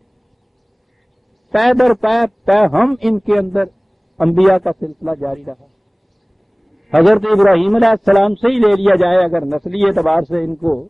پے در پے پے ہم ان کے اندر۔ انبیاء کا سلسلہ جاری رہا۔ حضرت ابراہیم علیہ السلام سے ہی لے لیا جائے اگر نسلی اعتبار سے ان کو۔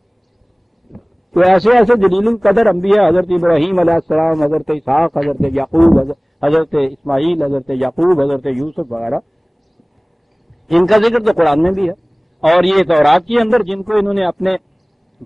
تو ایسے ایسے جلیل القدر انبیاء حضرت ابراہیم علیہ السلام، حضرت اسحاق، حضرت یعقوب، حضرت اسماعیل، حضرت یعقوب، حضرت یوسف وغیرہ۔ ان کا ذکر تو قرآن میں بھی ہے۔ اور یہ تورات کے اندر جن کو انہوں نے اپنے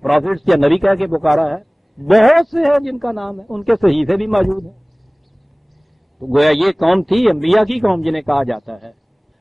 پروفٹس یا نبی کہہ کے پکارا ہے، بہت سے ہیں جن کا نام ہے، ان کے صحیفے بھی موجود ہیں۔ تو گویا یہ قوم تھی، انبیاء کی قوم جنہیں کہا جاتا ہے۔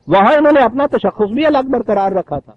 وہاں انہوں نے اپنا تشخص بھی الگ برقرار رکھا تھا۔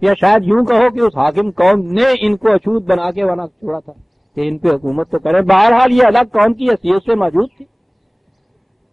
یا شاید یوں کہو کہ اس حاکم قوم نے ان کو اچھوت بنا کے بنا چھوڑا تھا کہ ان پہ حکومت تو کرے۔ بہرحال یہ الگ قوم کی حیثیت سے موجود تھی۔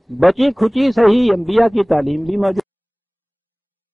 بچی کھچی صحیح انبیاء کی تعلیم بھی موجود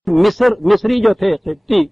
مصر، مصری جو تھے سفتی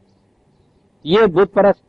یہ بت پرست۔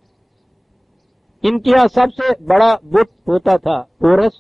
ان کے یہاں سب سے بڑا بت ہوتا تھا، پورس،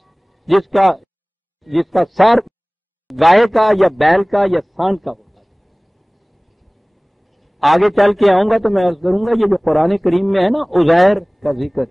جس کا جس کا سر گائے کا یا بیل کا یا سانڈ کا ہوتا ہے۔ آگے چل کے آؤں گا تو میں عرض کروں گا، یہ جو قرآن کریم میں ہے نا ازیر کا ذکر۔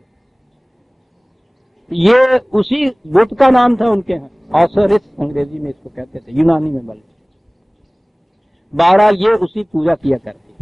یہ اسی بت کا نام تھا ان کے ہاں۔ اوسرس انگریزی میں اس کو کہتے تھے، یونانی میں بلکہ۔ بہرحال یہ اسی پوجا کیا کرتی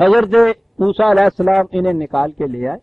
حضرت پوسا علیہ السلام انہیں نکال کے لے آئے۔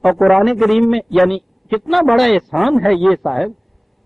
اور قرآن کریم میں یعنی کتنا بڑا احسان ہے یہ صاحب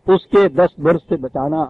اس کے دس برس سے بچانا،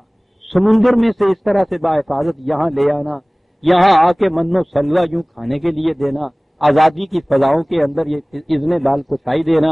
سمندر میں سے اس طرح سے با حفاظت یہاں لے آنا، یہاں آ کے من و سلوا یوں کھانے کے لیے دینا، آزادی کی فضاؤں کے اندر یہ ازن بال کو چھائی دینا۔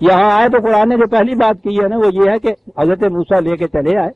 یہاں آئے تو قرآن نے جو پہلی بات کی ہے نا، وہ یہ ہے کہ حضرت موسا لے کے چلے آئے۔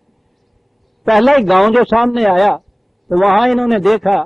پہلا ہی گاؤں جو سامنے آیا، تو وہاں انہوں نے دیکھا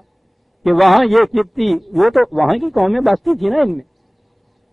کہ وہاں یہ کپتی وہ تو وہاں کی قومیں بستی تھی نا ان میں۔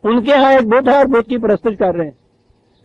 ان کے ہاں ایک بت ہے اور بت کی پرستش کر رہے ہیں۔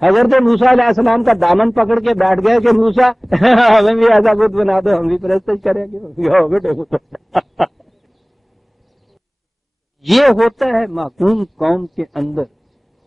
حضرت موسا علیہ السلام کا دامن پکڑ کے بیٹھ گئے کہ موسا ہمیں بھی ایسا بت بنا دو، ہم بھی پرست کریں گے۔ یہ ہوتا ہے معقوم قوم کے اندر۔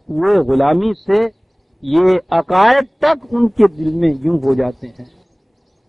وہ غلامی سے یہ عقائد تک ان کے دل میں یوں ہو جاتے ہیں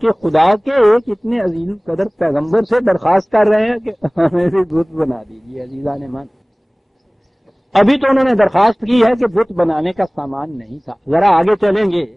کہ خدا کے ایک اتنے عظیم قدر پیغمبر سے درخواست کر رہے ہیں کہ ہمیں بھی بت بنا دیجیے عزیزہ نے مان ابھی تو انہوں نے درخواست کی ہے کہ بت بنانے کا سامان نہیں تھا۔ ذرا آگے چلیں گے۔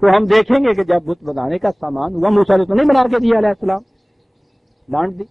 تو ہم دیکھیں گے کہ جب بت بنانے کا سامان وہ موسا تو نہیں بنا کے دیا علیہ السلام۔ ڈانٹ دی۔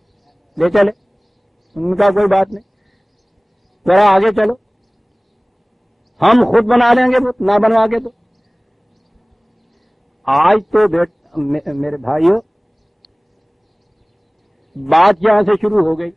لے چلے۔ ان کا کوئی بات نہیں۔ ذرا آگے چلو۔ ہم خود بنا لیں گے بت، نہ بنوا کے تو۔ آج تو بیٹ، میرے بھائیوں بات یہاں سے شروع ہو گئی۔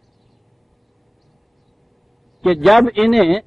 کہ جب انہیں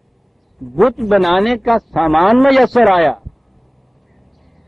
بت بنانے کا سامان میسر آیا،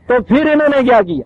تو پھر انہوں نے کیا کیا؟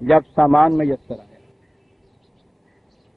جب سامان میسر آیا۔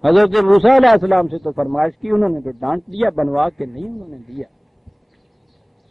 حضرت موسا علیہ السلام سے تو فرمائش کی، انہوں نے تو ڈانٹ دیا، بنوا کے نہیں انہوں نے دیا۔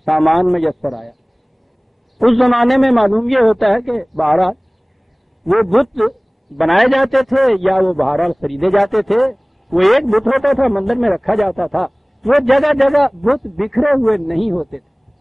سامان میسر آیا۔ اس زمانے میں معلوم یہ ہوتا ہے کہ بہرحال وہ بت بنائے جاتے تھے یا وہ بہرحال خریدے جاتے تھے۔ وہ ایک بت ہوتا تھا، مندر میں رکھا جاتا تھا۔ وہ جگہ جگہ بت بکھرے ہوئے نہیں ہوتے تھے۔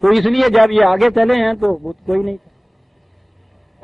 تو اس لیے جب یہ آگے چلے ہیں تو بت کوئی نہیں تھا۔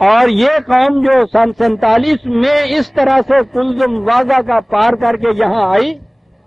اور یہ قوم جو سن سینتالیس میں اس طرح سے کلزم واضح کا پار کر کے یہاں آئی،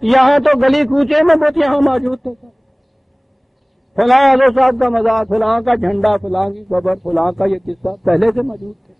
یہاں تو گلی کوچے میں بت یہاں موجود تھے فلاں حضرت صاحب کا مزاق فلاں کا جھنڈا، فلاں کی خبر فلاں کا یہ قصہ پہلے سے موجود تھے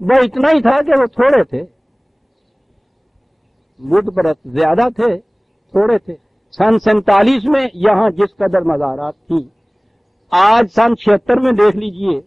وہ اتنا ہی تھا کہ وہ تھوڑے تھے۔ بدھ پرست زیادہ تھے، تھوڑے تھے۔ سن سینتالیس میں یہاں جس قدر مزارات تھیں۔ آج سن چھتر میں دیکھ لیجیے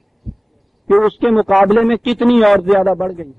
کہ اس کے مقابلے میں کتنی اور زیادہ بڑھ گئی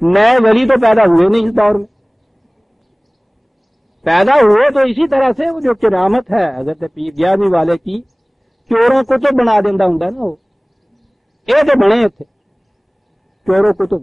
نئے ولی تو پیدا ہوئے نہیں اس دور میں۔ پیدا ہوئے تو اسی طرح سے وہ جو کرامت ہے، حضرت پیر گیارہویں والے کی، چوروں کو تو بنا دینا ہوں نا وہ یہ تو بنے تھے۔ چوروں کو تو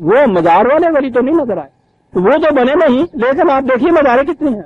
وہ مزار والے ولی تو نہیں نظر آئے۔ تو وہ تو بنے نہیں لیکن آپ دیکھیے مزارے کتنے ہیں۔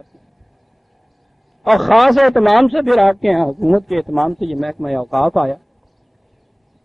اور خاص اہتمام سے پھر آپ کے یہاں حکومت کے اہتمام سے یہ محکمہ اوقاف آیا۔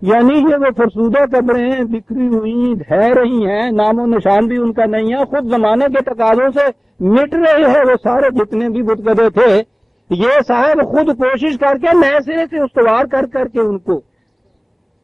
یعنی یہ وہ فرسودہ قبریں بکھری ہوئی ڈھہ رہی ہیں، نام و نشان بھی ان کا نہیں ہے۔ خود زمانے کے تقاضوں سے مٹ رہے ہیں وہ سارے جتنے بھی بتگدے تھے۔ یہ صاحب خود کوشش کر کے نئے سرے سے استوار کر کر کے ان کو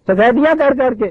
سفیدیاں کر کر کے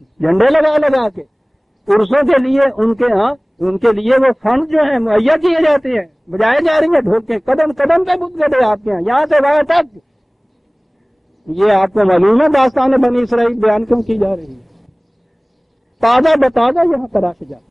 جھنڈے لگا لگا کے عرصوں کے لیے ان کے ہاں ان کے لیے وہ فنڈ جو ہیں، مہیا کیے جاتے ہیں۔ بجائے جا رہی ہیں ڈھوکے قدم قدم پہ بت گئے آپ کے یہاں یہاں سے وہاں تک۔ یہ آپ کو معلوم ہے، داستان بنی اسرائیل بیان کیوں کی جا رہی ہے؟ تازہ بتازہ یہاں پر آ کے جاتے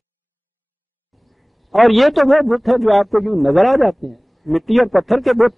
اور یہ تو وہ بت ہے جو آپ کو یوں نظر آ جاتے ہیں، مٹی اور پتھر کے بت۔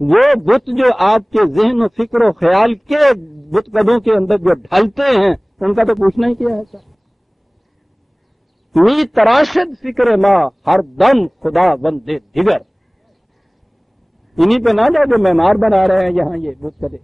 وہ بت جو آپ کے ذہن و فکر و خیال کے بت قدوں کے اندر جو ڈھلتے ہیں، ان کا تو پوچھنا ہی کیا ہے سر؟ می تراشد فکر ماں ہر دم خدا بندے دیگر۔ انہیں پہ نہ جاؤ جو مہمان بنا رہے ہیں، یہاں یہ بت کرے۔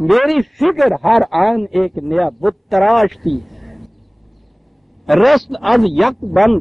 میری فکر ہر آن ایک نیا بت تراش تھی۔ رست از یک بند۔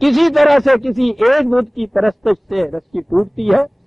کسی طرح سے کسی ایک بت کی پرستش سے رس کی ٹوٹتی ہے۔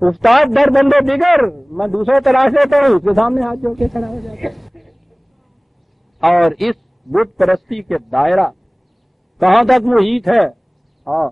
استاد در بندے بگڑ میں دوسرا تلاش لیتا ہوں اس کے سامنے ہاتھ جوڑ کے کھڑا ہو جاتا اور اس بت پرستی کے دائرہ کہاں تک محیط ہے؟ ہاں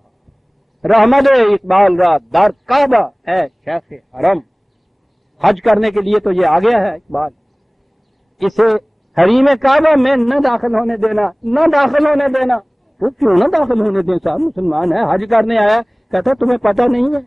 رحمد اقبال را در کعبہ۔ ہے شیخ حرم، حج کرنے کے لیے تو یہ آ گیا ہے اقبال۔ اسے حریم کعبہ میں نہ داخل ہونے دینا، نہ داخل ہونے دینا۔ وہ کیوں نہ داخل ہونے دیں صاحب؟ مسلمان ہے، حج کرنے آیا، کہتا تمہیں پتہ نہیں ہے۔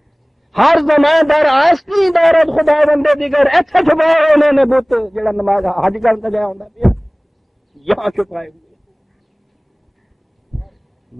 ہر زمان در آستی دارت خدا بندے دیگر ایسے چھپائے انہوں نے بت، جڑا نماز حج کرتا گیا ہوں یہاں چھپائے ہوئے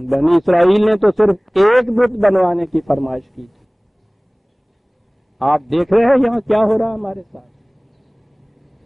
بنی اسرائیل نے تو صرف ایک بت بنوانے کی فرمائش کی تھی۔ آپ دیکھ رہے ہیں یہاں کیا ہو رہا ہمارے ساتھ۔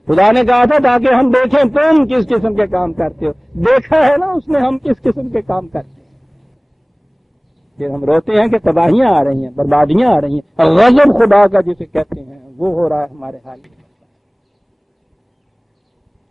خدا نے کہا تھا تاکہ ہم دیکھیں تم کس قسم کے کام کرتے ہو۔ دیکھا ہے نا اس نے ہم کس قسم کے کام کرتے ہیں۔ پھر ہم روتے ہیں کہ تباہیاں آ رہی ہیں، بربادیاں آ رہی ہیں۔ غضب خدا کا جسے کہتے ہیں، وہ ہو رہا ہے ہمارے حال میں۔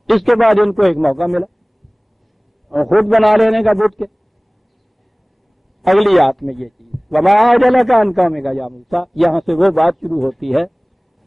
اس کے بعد ان کو ایک موقع ملا اور خود بنا لینے کا بت کے۔ اگلی آت میں یہ چیز وبا جلا کا انکا میں گا یا موسا یہاں سے وہ بات شروع ہوتی ہے،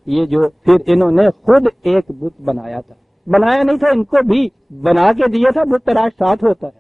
یہ جو پھر انہوں نے خود ایک بت بنایا تھا۔ بنایا نہیں تھا، ان کو بھی بنا کے دیا تھا بت تراش ساتھ ہوتا ہے۔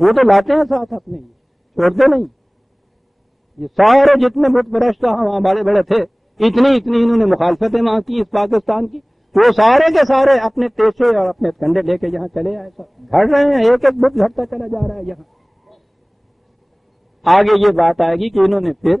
وہ تو لاتے ہیں ساتھ اپنے چھوڑتے نہیں۔ یہ سارے جتنے بت پرست وہاں بڑے بڑے تھے، اتنی اتنی انہوں نے مخالفتیں مانگتی اس پاکستان کی۔ وہ سارے کے سارے اپنے پیشے اور اپنے کنڈے لے کے یہاں چلے آئے گھڑ رہے ہیں، ایک ایک بت گھٹتا چلا جا رہا ہے یہاں۔ آگے یہ بات آئے گی کہ انہوں نے پھر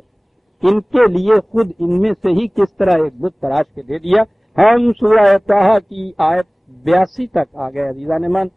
ان کے لیے خود ان میں سے ہی کس طرح ایک بت تراش کے دے دیا۔ ہم سورہ تاہا کی آیت بیاسی تک آ گئے عزیزہ من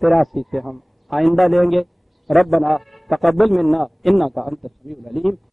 تراسی سے ہم آئندہ لیں گے۔ ربنا تقبل منا ان کا انت العلیم۔